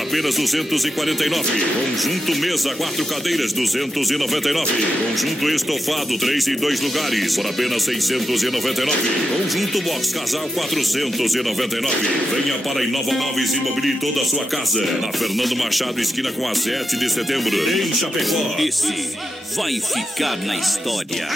apenas 249. Conjunto mesa quatro cadeiras 299. Conjunto estofado três e dois lugares por apenas 699. Conjunto box casal 499. Venha para Inova Móveis e mobile toda a sua casa. Na Fernando Machado, esquina com a 7 de setembro, em Chapecó. Esse vai ficar na história.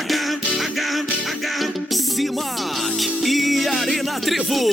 Simac e Arena Trevo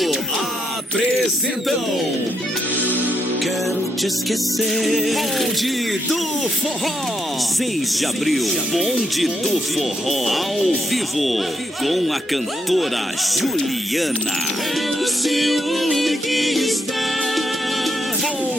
apresentam. Quero te esquecer. Bonde do Forró. 6 de abril, Bonde do Forró, ao vivo, com a cantora Juliana. O ciúme que está.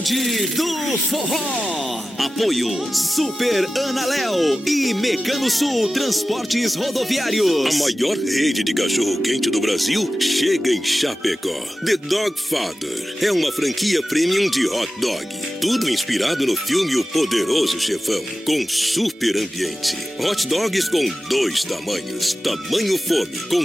Do Forró. Apoio Super Ana Léo e Mecano Sul Transportes Rodoviários. A maior rede de cachorro-quente do Brasil chega em Chapecó. The Dog Father é uma franquia premium de hot dog. Tudo inspirado no filme O Poderoso Chefão, com super ambiente. Hot dogs com dois tamanhos. Tamanho fome, com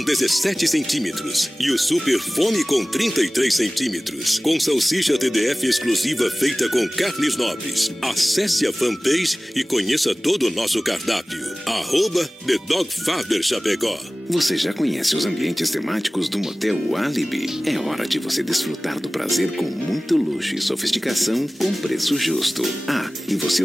17 centímetros. E o super fome com 33 centímetros. Com salsicha TDF exclusiva feita com carnes nobres. Acesse a fanpage e conheça todo o nosso cardápio. Arroba The Dog Father Chapecó. Você já conhece os ambientes temáticos do Motel Alibi? É hora de você desfrutar do prazer com muito luxo e sofisticação com preço justo. Ah, e você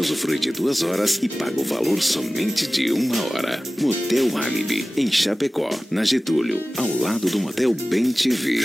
usufrui de duas horas e paga o valor somente de uma hora. Motel Alibi, em Chapecó, na Getúlio, ao lado do Motel Bem TV.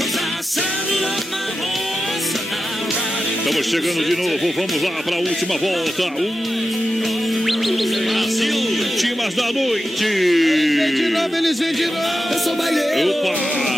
Estamos chegando de novo, vamos lá para a última volta. Um... Brasil, últimas da noite. Vem de novo, eles vêm de novo. Eu sou baileiro. Opa!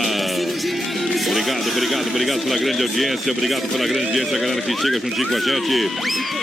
Obrigado, obrigado, obrigado pela grande audiência, obrigado pela grande audiência, a galera que chega juntinho com a gente.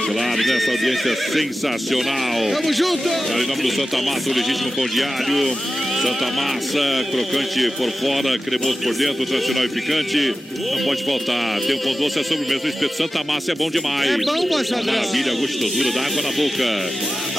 Claro, nessa audiência sensacional. Tamo junto! Em nome do Santa Mata, o legítimo pão diário. Santa Massa, crocante por fora, cremoso por dentro, tradicional e picante. Não pode faltar. Tem um pão doce, a sobremesa do espeto Santa Massa é bom demais. É bom, padrão. Maravilha, gostosura, dá água na boca.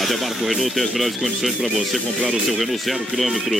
A Demarco Renault tem as melhores condições para você comprar o seu Renault zero quilômetro.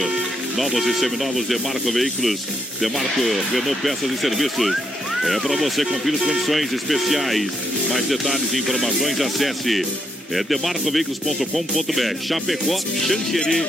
Novos e seminovos Demarco Veículos. Demarco Renault Peças e Serviços. É para você conferir as condições especiais. Mais detalhes e informações, acesse é demarcoveículos.com.br. Chapecó, Xanxerê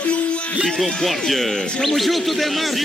e Concórdia. Tamo junto, Demarco.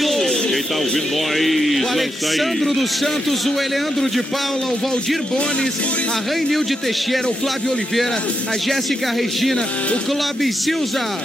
Quem tá ouvindo nós, O. Alexandro dos Santos, o Eleandro de Paula, o Valdir Bones, a Rainil de Teixeira, o Flávio Oliveira, a Jéssica Regina, o Clóvis Silva.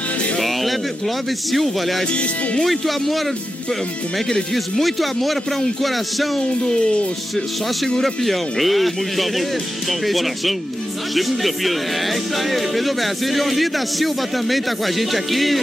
Clóvis Silva, aliás. Muito amor. Como é que ele diz? Muito amor para um coração do. Só segura peão. Oh, muito amor o um- coração. Segunda piano. É isso aí, fez o verso. E Leonida Silva também tá com a gente aqui.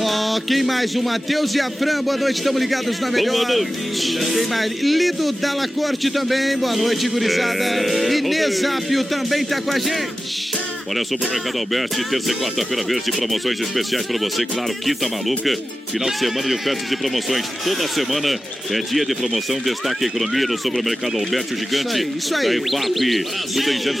Ó, quem mais? O Matheus e a Fran, boa noite, estamos ligados na melhor. Boa noite. Quem mais? Lido Dalla Corte também, boa noite, gurizada. É, Inês Apio também tá com a gente. Olha Supermercado Alberti, terça e quarta-feira verde, promoções especiais para você, claro, quinta maluca, final de semana de ofertas e promoções. Toda semana é dia de promoção, destaque economia no Supermercado Alberti, o gigante Isso aí, isso aí. da EFAP, tudo em gêneros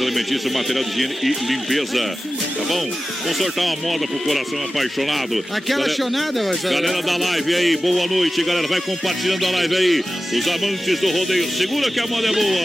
alimentícios, material de higiene e limpeza. Tá bom? Vamos sortar uma moda pro coração apaixonado. Aquela Galera- chonada, mas... Galera da live aí, boa noite, galera. Vai compartilhando a live aí. Os amantes do rodeio, segura que a moda é boa.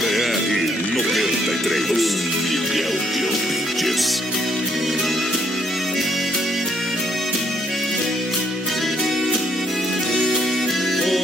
BR 93. Um milhão de ouvintes.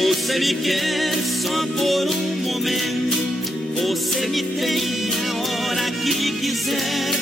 Você me quer só por um momento. Você me tem a hora que quiser.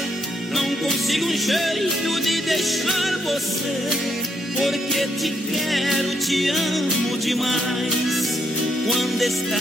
Não consigo um jeito de deixar você. Porque te quero, te amo demais. Quando está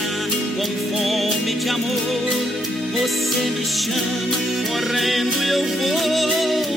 com fome de amor, você me chama, correndo eu vou.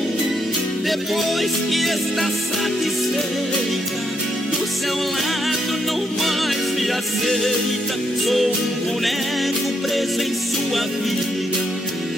Depois que está satisfeita, do seu lado aceita. Sou um boneco preso em sua vida.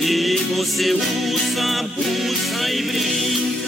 E você usa, abusa e brinca.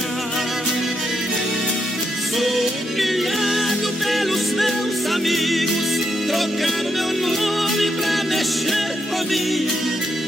Sou humilhado pelos meus amigos. Trocaram meu nome pra mexer comigo.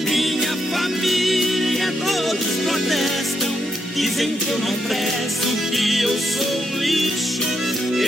Minha família, todos protestam. Dizem que eu não presto, que eu sou um lixo.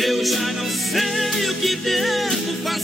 Eu já não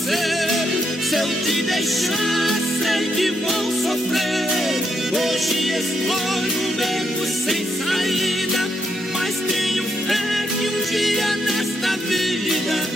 Se eu te deixar, sei que vou sofrer. Hoje estou num beco sem saída. Mas tenho fé que um dia nesta vida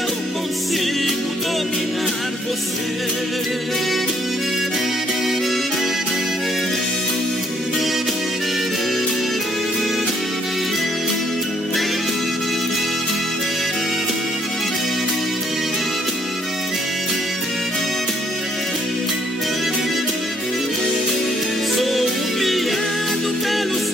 eu consigo dominar você.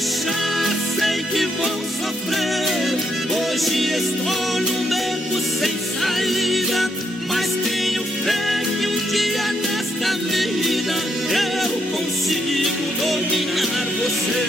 Deixar, sei que vou sofrer. Hoje estou num beco sem saída. Mas tenho fé que um dia nesta vida eu consigo dominar você.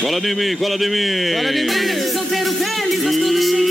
Cola de mim, cola de mim. Cola de mim. Solteiro feliz, mas quando chega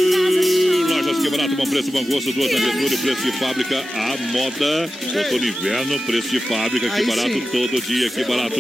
bom preço, bom gosto, duas na Getúlio, preço de fábrica, a moda, outono inverno, preço de fábrica, que barato sim. todo dia, que barato.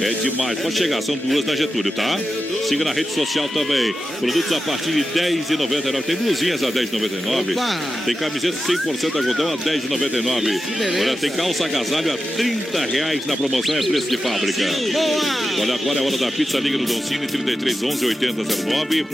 É demais. Pode chegar, são duas na Getúlio, tá? Siga na rede social também. Produtos a partir de R$10,99. Tem blusinhas a R$10,99. Opa! Tem camiseta 100% algodão a R$10,99. beleza. Olha, tem calça agasalho a 30 reais na promoção, é preço de fábrica. Boa! Olha, agora é hora da pizza, liga no Doncini, 3311 8009.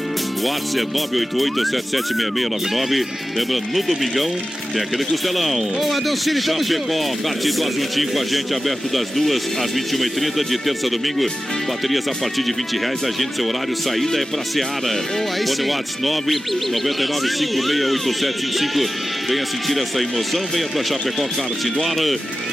WhatsApp é 988 776699. Lembrando, no domingão tem aquele costelão. Boa, Doncini, tamo. Chapecó, Cartidor juntinho com a gente, aberto das duas às 21h30, de terça a domingo. Baterias a partir de 20 reais. Agende seu horário, saída é pra Seara. Aí Fone. WhatsApp 999568755. Venha sentir essa emoção, venha pra Chapecó Kart Indoor,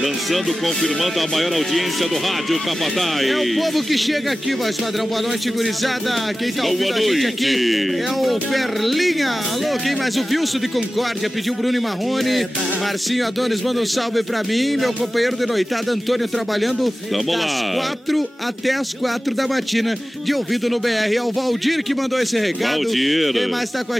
lançando, confirmando a maior audiência do rádio Capataz. É o povo que chega aqui, voz padrão. Boa noite, gurizada. Quem tá Boa ouvindo a gente noite. É o Perlinha. Alô, quem mais? O Wilson de Concórdia pediu Bruno e Marrone. Marcinho Adonis manda um salve pra mim. Meu companheiro de noitada, Antônio, trabalhando Vamos das lá. quatro até as quatro da matina, de ouvido no BR. É o Valdir que mandou esse recado. Valdir. Quem mais tá com a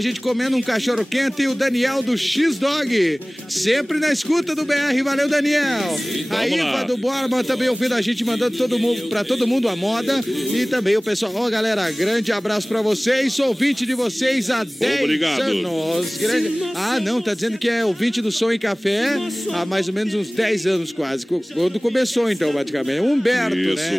gente comendo um cachorro quente? E o Daniel do X-Dog. Sempre na escuta do BR. Valeu, Daniel. A Iva lá. do Borba também ouvindo a gente, mandando todo mundo, pra todo mundo a moda. E também o pessoal. Ó, galera, grande abraço pra vocês. Sou ouvinte de vocês há 10 Obrigado. anos. Grande... Ah, não, tá dizendo que é ouvinte do Som em Café há mais ou menos uns 10 anos quase. Quando começou, então, praticamente. Humberto, Isso, né?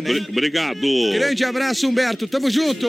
bri- obrigado. Grande abraço, Humberto. Tamo junto.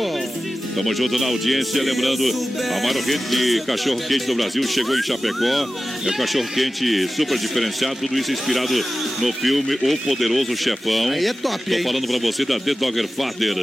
Tamo junto na audiência, lembrando, a maior rede de cachorro quente do Brasil chegou em Chapecó. É um cachorro quente super diferenciado, tudo isso inspirado no filme O Poderoso Chefão. Aí é top, Tô hein? falando pra você da The Dogger Father.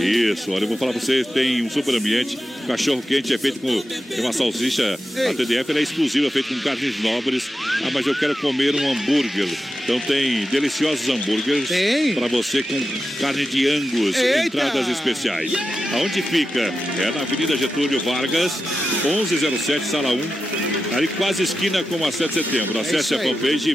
Isso, olha, eu vou falar pra vocês, tem um super ambiente. Cachorro quente é feito com uma salsicha, a TDF é exclusiva, é feita com carnes nobres. Ah, mas eu quero comer um hambúrguer. Então tem deliciosos hambúrgueres para você com carne de angus, Eita! entradas especiais. Aonde fica? É na Avenida Getúlio Vargas, 1107, sala 1. Ali quase esquina com a 7 de setembro. Acesse É a fanpage e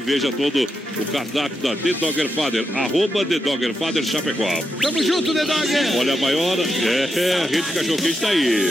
veja todo o cardápio da The Dogger Father. Arroba The Dogger Father Chapecó. Tamo junto, The Dog. Olha, a maior é, é a rede de cachorro quente está aí.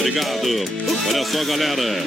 Obrigado. Olha só, galera.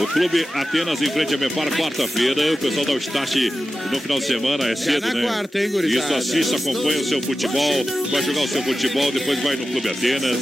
O Clube Atenas em frente a Mepar, quarta-feira. O pessoal dá o start no final de semana, é cedo, na né? quarta, hein, gurizada? Isso, assista, acompanha o seu futebol. Vai jogar o seu futebol, depois vai no Clube Atenas.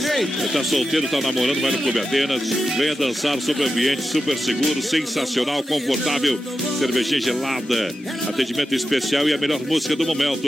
Tá solteiro, tá namorando, vai no Clube Atenas. Venha dançar sobre ambiente super seguro, sensacional, confortável. Cervejinha gelada, atendimento especial e a melhor música do momento.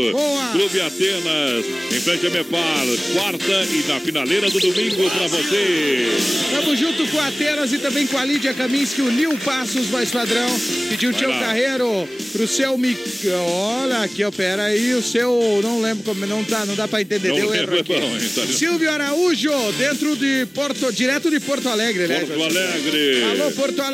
Clube Atenas, em frente a Mepar, quarta e na finaleira do domingo pra você. Tamo junto com a Atenas e também com a Lídia Kaminski, o Nil Passos, voz padrão. Pediu o Vai teu lá. carreiro pro seu mic... Olha aqui, ó, pera aí, o seu... Não lembro como... Não, tá, não dá pra entender, Não deu erro aqui. vendo? Silvio Araújo, dentro de Porto... Direto de Porto Alegre, né? Porto Alegre. Alô, Porto Alegre.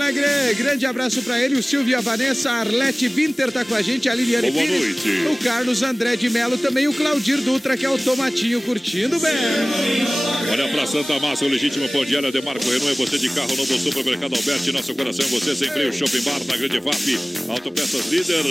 Grande abraço pra ele. O Silvio e a Vanessa, a Arlete Winter tá com a gente, a Liliane Boa Pires. noite. O Carlos André de Melo, também o Claudir Dutra, que é o Tomatinho curtindo bem. Olha pra Santa Massa, o legítimo pão de Marco Renault. É você de carro novo, supermercado Alberti. Nosso coração é você, sem freio, shopping bar na Grande FAP. Autopeças Líder,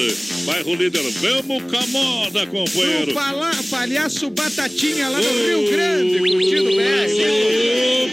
bairro Líder. Vamos com a moda, O companheiro. pala- palhaço Batatinha lá no Rio Grande, curtindo Ô, bem.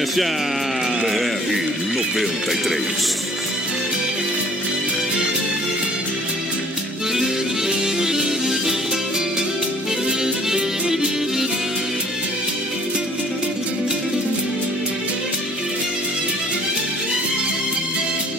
potência! BR 93.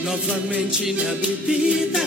Novamente na bebida,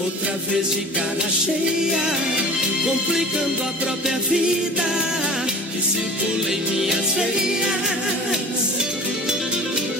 outra vez de cara cheia, complicando a própria vida que circula em minhas veias.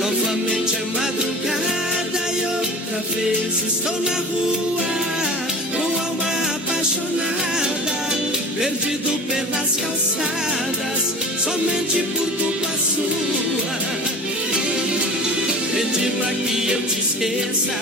Novamente é madrugada e outra vez estou na rua, com alma apaixonada, perdido pelas calçadas, somente por culpa sua. Pedir pra que eu te esqueça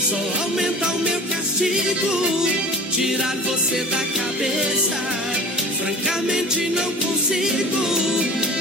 Só aumenta o meu castigo Tirar você da cabeça Francamente não consigo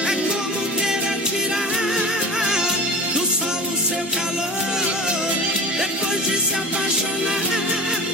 calor Depois de se apaixonar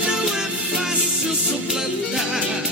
Não é fácil suplantar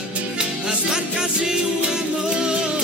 As marcas de um amor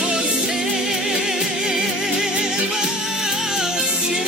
Você você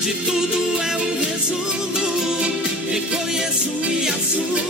de tudo é um resumo. Reconheço e assumo.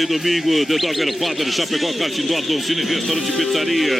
E domingo, The Dogger Father, Chapecó, Cartindó, Cine, Restaurante Pizzaria.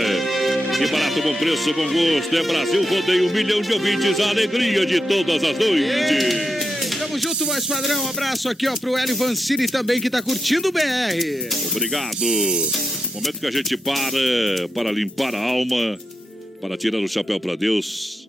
Que barato, bom preço, bom gosto. É Brasil, rodeio um milhão de ouvintes, a alegria de todas as noites. Tamo junto, voz padrão. Um abraço aqui, ó, pro Hélio Vancini também, que tá curtindo o BR. Obrigado. Momento que a gente para para limpar a alma, para tirar o chapéu para Deus.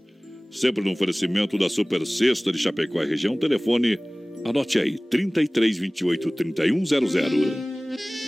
Sempre no oferecimento da Super Sexta de Chapecó e região. Telefone, anote aí, 3328 3100.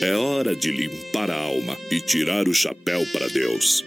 É hora de limpar a alma e tirar o chapéu para Deus.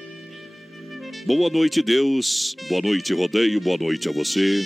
Boa noite, Deus. Boa noite, Rodeio. Boa noite a você.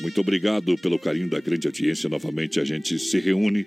Muito obrigado pelo carinho da grande audiência. Novamente a gente se reúne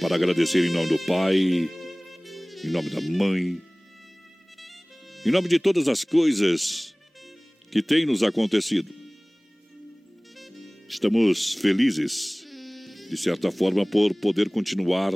para agradecer em nome do Pai, em nome da Mãe, em nome de todas as coisas que têm nos acontecido. Estamos felizes, de certa forma, por poder continuar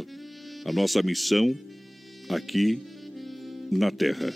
a nossa missão aqui na Terra.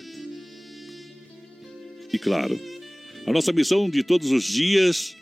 E claro, a nossa missão de todos os dias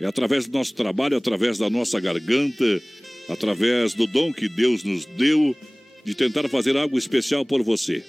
é através do nosso trabalho, através da nossa garganta, através do dom que Deus nos deu de tentar fazer algo especial por você,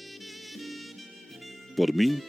por mim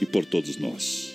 e por todos nós.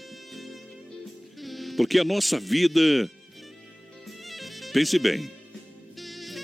Porque a nossa vida, pense bem,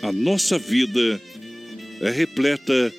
a nossa vida é repleta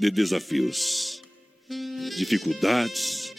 de desafios, dificuldades,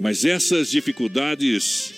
mas essas dificuldades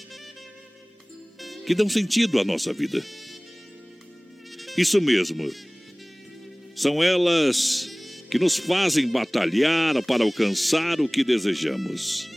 que dão sentido à nossa vida. Isso mesmo. São elas que nos fazem batalhar para alcançar o que desejamos.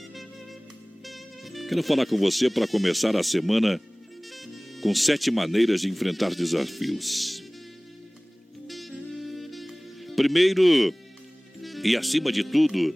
Quero falar com você para começar a semana com sete maneiras de enfrentar desafios. Primeiro, e acima de tudo,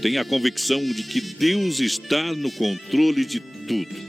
tenha a convicção de que Deus está no controle de tudo.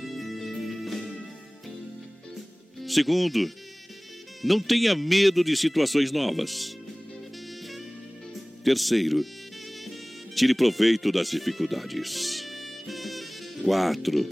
Segundo, não tenha medo de situações novas. Terceiro, tire proveito das dificuldades. Quatro,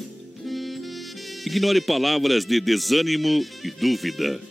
ignore palavras de desânimo e dúvida.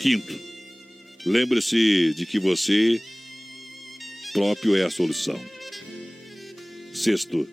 Quinto, lembre-se de que você próprio é a solução. Sexto,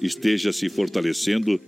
esteja se fortalecendo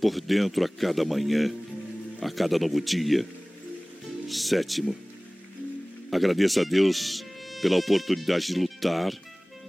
por dentro a cada manhã, a cada novo dia. Sétimo, agradeça a Deus pela oportunidade de lutar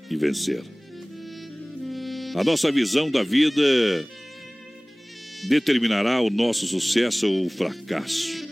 e vencer. A nossa visão da vida determinará o nosso sucesso ou fracasso.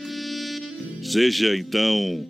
Seja então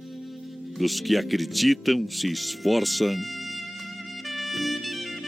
dos que acreditam, se esforçam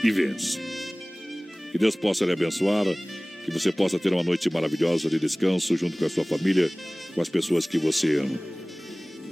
e vencem. Que Deus possa lhe abençoar, que você possa ter uma noite maravilhosa de descanso junto com a sua família, com as pessoas que você ama.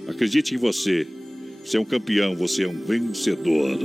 Acredite em você. Você é um campeão, você é um vencedor.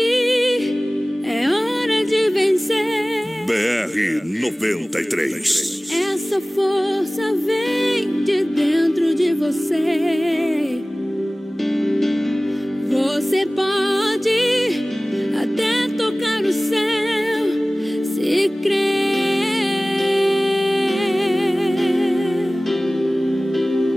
É hora de vencer. BR 93. Essa força vem de dentro de você. Você pode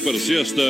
Super Sexta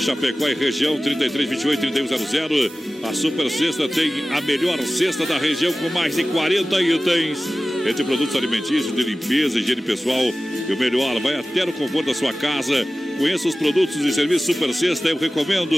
Chapecó e região 3328 3100. A Super Sexta tem a melhor cesta da região com mais de 40 itens. Entre produtos alimentícios, de limpeza, higiene pessoal e o melhor, vai até no conforto da sua casa. Conheça os produtos e serviços Super Sexta, eu recomendo.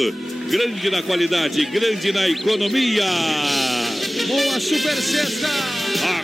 Grande na qualidade, grande na economia. Boa Super Sexta!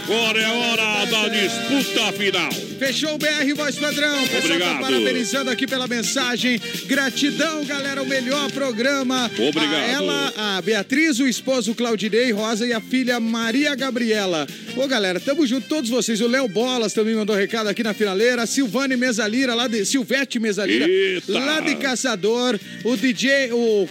Agora é hora da disputa final. Fechou o BR Voz Padrão. Tá Obrigado. parabenizando aqui pela mensagem. Gratidão, galera. O melhor programa. Obrigado. A ela, a Beatriz, o esposo Claudinei Rosa e a filha Maria Gabriela. Ô, galera, tamo junto, todos vocês. O Léo Bolas também mandou recado aqui na finaleira. A Silvane Mesalira, lá de. Silvete Mesalira, Eita. lá de Caçador. O DJ, o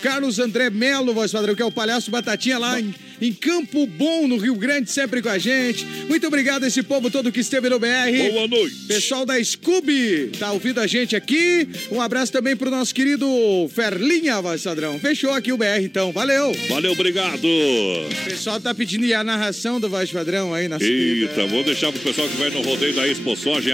Carlos André Melo, voz padrão, que é o palhaço Batatinha lá em, em Campo Bom, no Rio Grande, sempre com a gente. Muito obrigado a esse povo todo que esteve no BR. Boa noite. Pessoal da Scooby, tá ouvindo a gente aqui. Um abraço também pro nosso querido Ferlinha, voz padrão. Fechou aqui o BR, então. Valeu. Valeu, obrigado. O pessoal tá pedindo a narração do voz padrão aí na Eita, vou deixar pro pessoal que vai no rodeio da Expo Soja em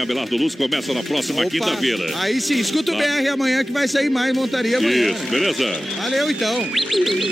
Abelardo Luz. Começa na próxima quinta-feira. Aí sim, escuta o Tá. BR amanhã que vai sair mais montaria amanhã. Isso, beleza? Valeu então.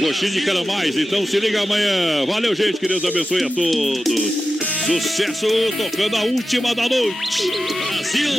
Coxinha de quero mais, então se liga amanhã. Valeu, gente, que Deus abençoe a todos. Sucesso tocando a última da noite. Brasil!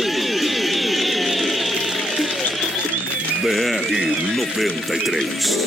BR 93.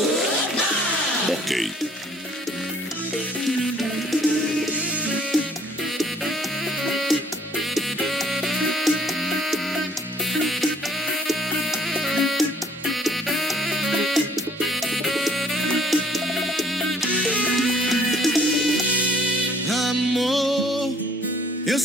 Ok.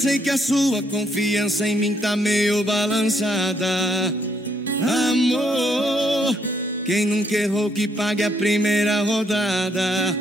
Sei que a sua confiança em mim tá meio balançada. Amor, quem nunca errou que pague a primeira rodada.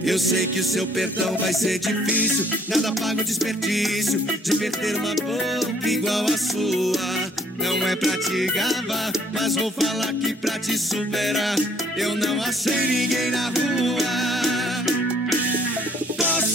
Eu sei que o seu perdão vai ser difícil, nada paga o desperdício de perder uma boca igual a sua. Não é pra te gabar, mas vou falar que pra te superar, eu não achei ninguém na rua.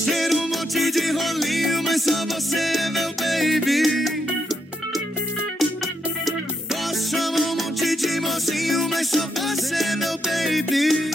Ser um monte de rolinho, mas só você é meu baby. Posso chamar um monte de mocinho, mas só você é meu baby.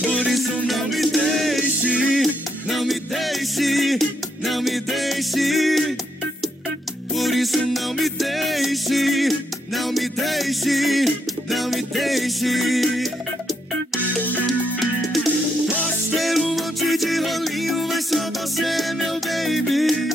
Por isso não me deixe, não me deixe, não me deixe. Por isso não me deixe, não me deixe, não me deixe. Posso ter um monte de rolinho, mas só você é meu baby.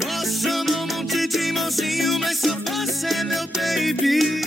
Posso chamar um monte de mocinho, mas só você é meu baby.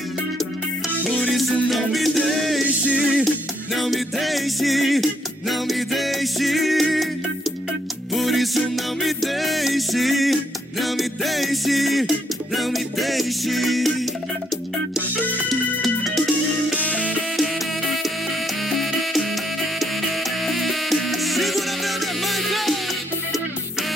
Por isso não me deixe, não me deixe, não me deixe. Por isso não me deixe, não me deixe, não me deixe.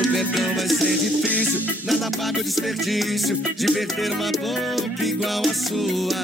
Seu perdão vai ser difícil. Nada paga o desperdício de perder uma boca igual a sua.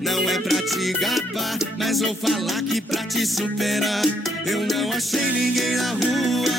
Não é pra te gabar, mas vou falar que pra te superar, eu não achei ninguém na rua.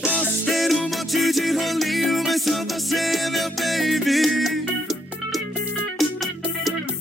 Posso ter um monte de rolinho, mas só você é meu baby.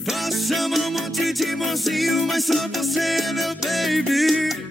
Posso chamar um monte de mocinho, mas só você é meu baby.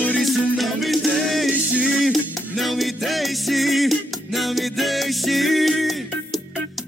Por isso não me deixe, não me deixe, não me deixe.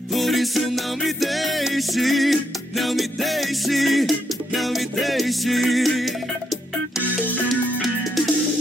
Por isso não me deixe, não me deixe, não me deixe.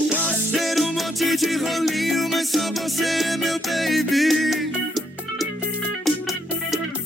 Posso ter um monte de rolinho, mas só você é meu baby.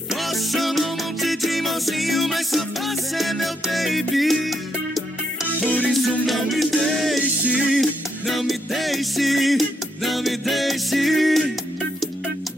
Posso chamar um monte de mocinho, mas só você é meu baby. Por isso não me deixe, não me deixe, não me deixe.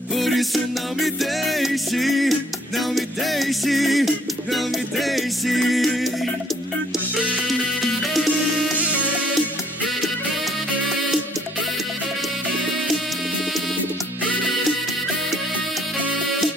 Por isso não me deixe, não me deixe, não me deixe.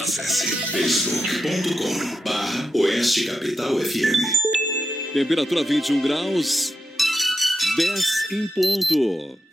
Acesse facebook.com barra Oeste Capital FM. Temperatura 21 graus, 10 em ponto.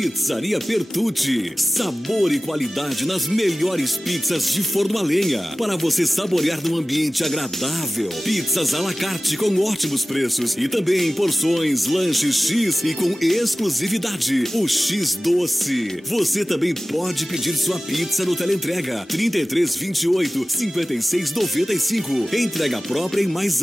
Pizzaria Pertucci. Sabor e qualidade nas melhores pizzas de forno a lenha. Para você saborear num ambiente agradável. Pizzas à la carte com ótimos preços. E também porções, lanches X e com exclusividade. O X Doce. Você também pode pedir sua pizza no teleentrega. 3328 5695. Entrega própria e mais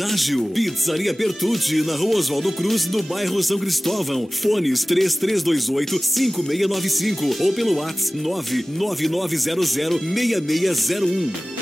ágil. Pizzaria Pertucci na rua Oswaldo Cruz, no bairro São Cristóvão. Fones 3328 5695 ou pelo WhatsApp 99900 6601.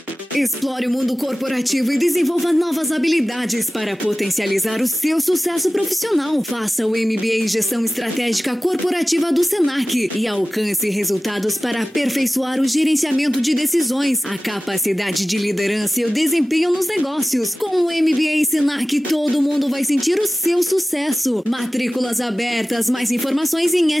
Explore o mundo corporativo e desenvolva novas habilidades para potencializar o seu sucesso profissional. Faça o MBA em Gestão Estratégica Corporativa do Senac e alcance resultados para aperfeiçoar o gerenciamento de decisões, a capacidade de liderança e o desempenho nos negócios. Com o MBA Senac, todo mundo vai sentir o seu sucesso. Matrículas abertas, mais informações em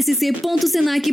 sc.senac.br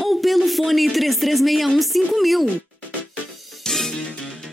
ou pelo fone 3361 5000.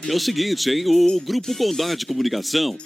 É o seguinte, hein? O Grupo Condade Comunicação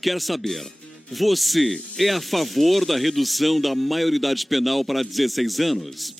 quer saber: você é a favor da redução da maioridade penal para 16 anos?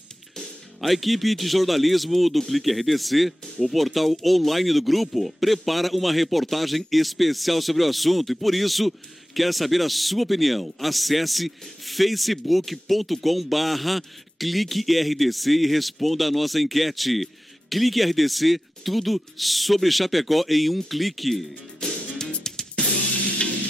A equipe de jornalismo do Clique RDC, o portal online do grupo, prepara uma reportagem especial sobre o assunto e por isso quer saber a sua opinião. Acesse facebook.com barra Clique RDC e responda a nossa enquete. Clique RDC, tudo sobre Chapecó em um clique.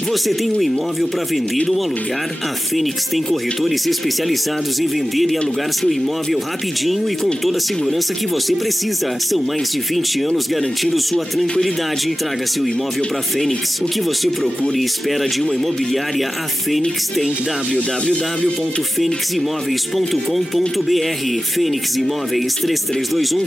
Você tem um imóvel para vender ou alugar? A Fênix tem corretores especializados em vender e alugar seu imóvel rapidinho e com toda a segurança que você precisa. São mais de 20 anos garantindo sua tranquilidade. Traga seu imóvel para Fênix. O que você procura e espera de uma imobiliária, a Fênix tem. www.fêniximóveis.com.br Fênix Imóveis 3321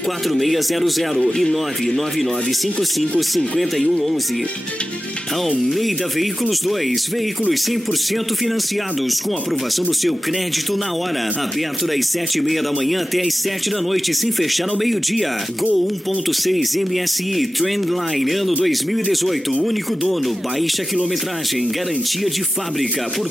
4600 e 99955 5111. Almeida Veículos 2, veículos 100% financiados, com aprovação do seu crédito na hora. Aberto das sete e meia da manhã até as sete da noite, sem fechar ao meio-dia. Gol 1.6 MSI Trendline ano 2018, único dono, baixa quilometragem, garantia de fábrica por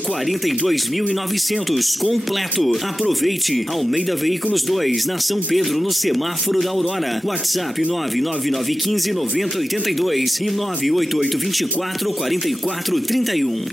42.900, completo. Aproveite. Almeida Veículos 2, na São Pedro, no semáforo da Aurora. WhatsApp 99915 9082 e 98824 4431.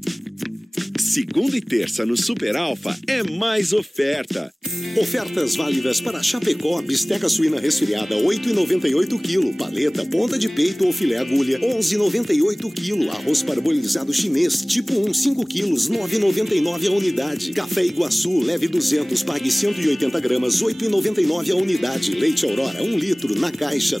Segunda e terça no Super Alfa é mais oferta. Ofertas válidas para Chapecó, bisteca suína resfriada 8,98 kg, paleta, ponta de peito ou filé agulha 11,98 kg, arroz parbolizado chinês tipo 1 5 kg 9,99 a unidade, café Iguaçu leve 200 pague 180 gramas 8,99 a unidade, leite Aurora 1 litro na caixa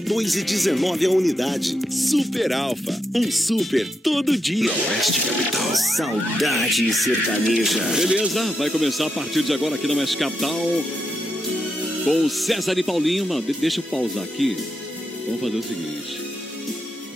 2,19 a unidade. Super Alfa, um super todo dia. Oeste Capital. Saudade sertaneja. Beleza, vai começar a partir de agora aqui na Oeste Capital com César e Paulinho. Deixa eu pausar aqui. Vamos fazer o seguinte.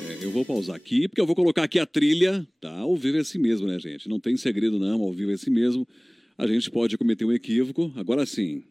É, eu vou pausar aqui, porque eu vou colocar aqui a trilha. Tá? Ao vivo é assim mesmo, né, gente? Não tem segredo, não. Ao vivo é assim mesmo. A gente pode cometer um equívoco. Agora sim.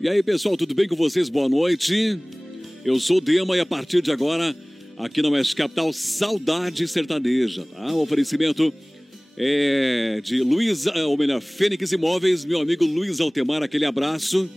E aí, pessoal, tudo bem com vocês? Boa noite. Eu sou o Dema e a partir de agora, aqui na Oeste Capital, Saudade Sertaneja, tá? O oferecimento é de Luiz, eh, ou melhor, Fênix Imóveis, meu amigo Luiz Altemar, aquele abraço.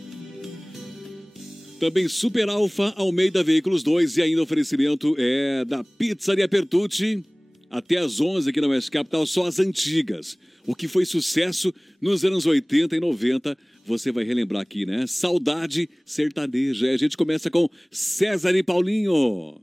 Também Super Alfa, Almeida Veículos 2 e ainda oferecimento é da Pizzaria Pertucci. Até às 11 aqui na West Capital, só as antigas. O que foi sucesso nos anos 80 e 90, você vai relembrar aqui, né? Saudade sertaneja. A gente começa com César e Paulinho.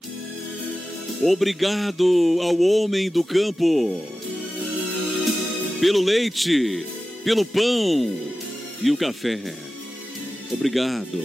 Obrigado ao homem do campo. Pelo leite, pelo pão e o café. Obrigado.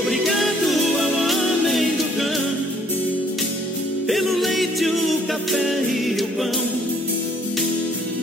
Obrigado ao homem do campo, pelo leite, o café e o pão.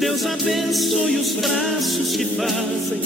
Deus abençoe os braços que fazem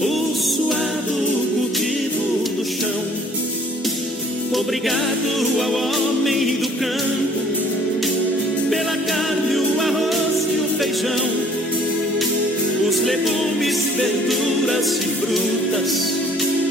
o suado cultivo do chão. Obrigado ao homem do campo, pela carne, o arroz e o feijão. Os legumes, verduras e frutas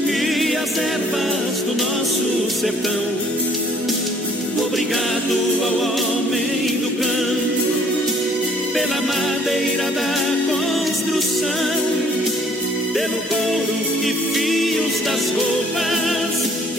e as ervas do nosso sertão. Obrigado ao homem do campo pela madeira da construção, pelo couro e fios das roupas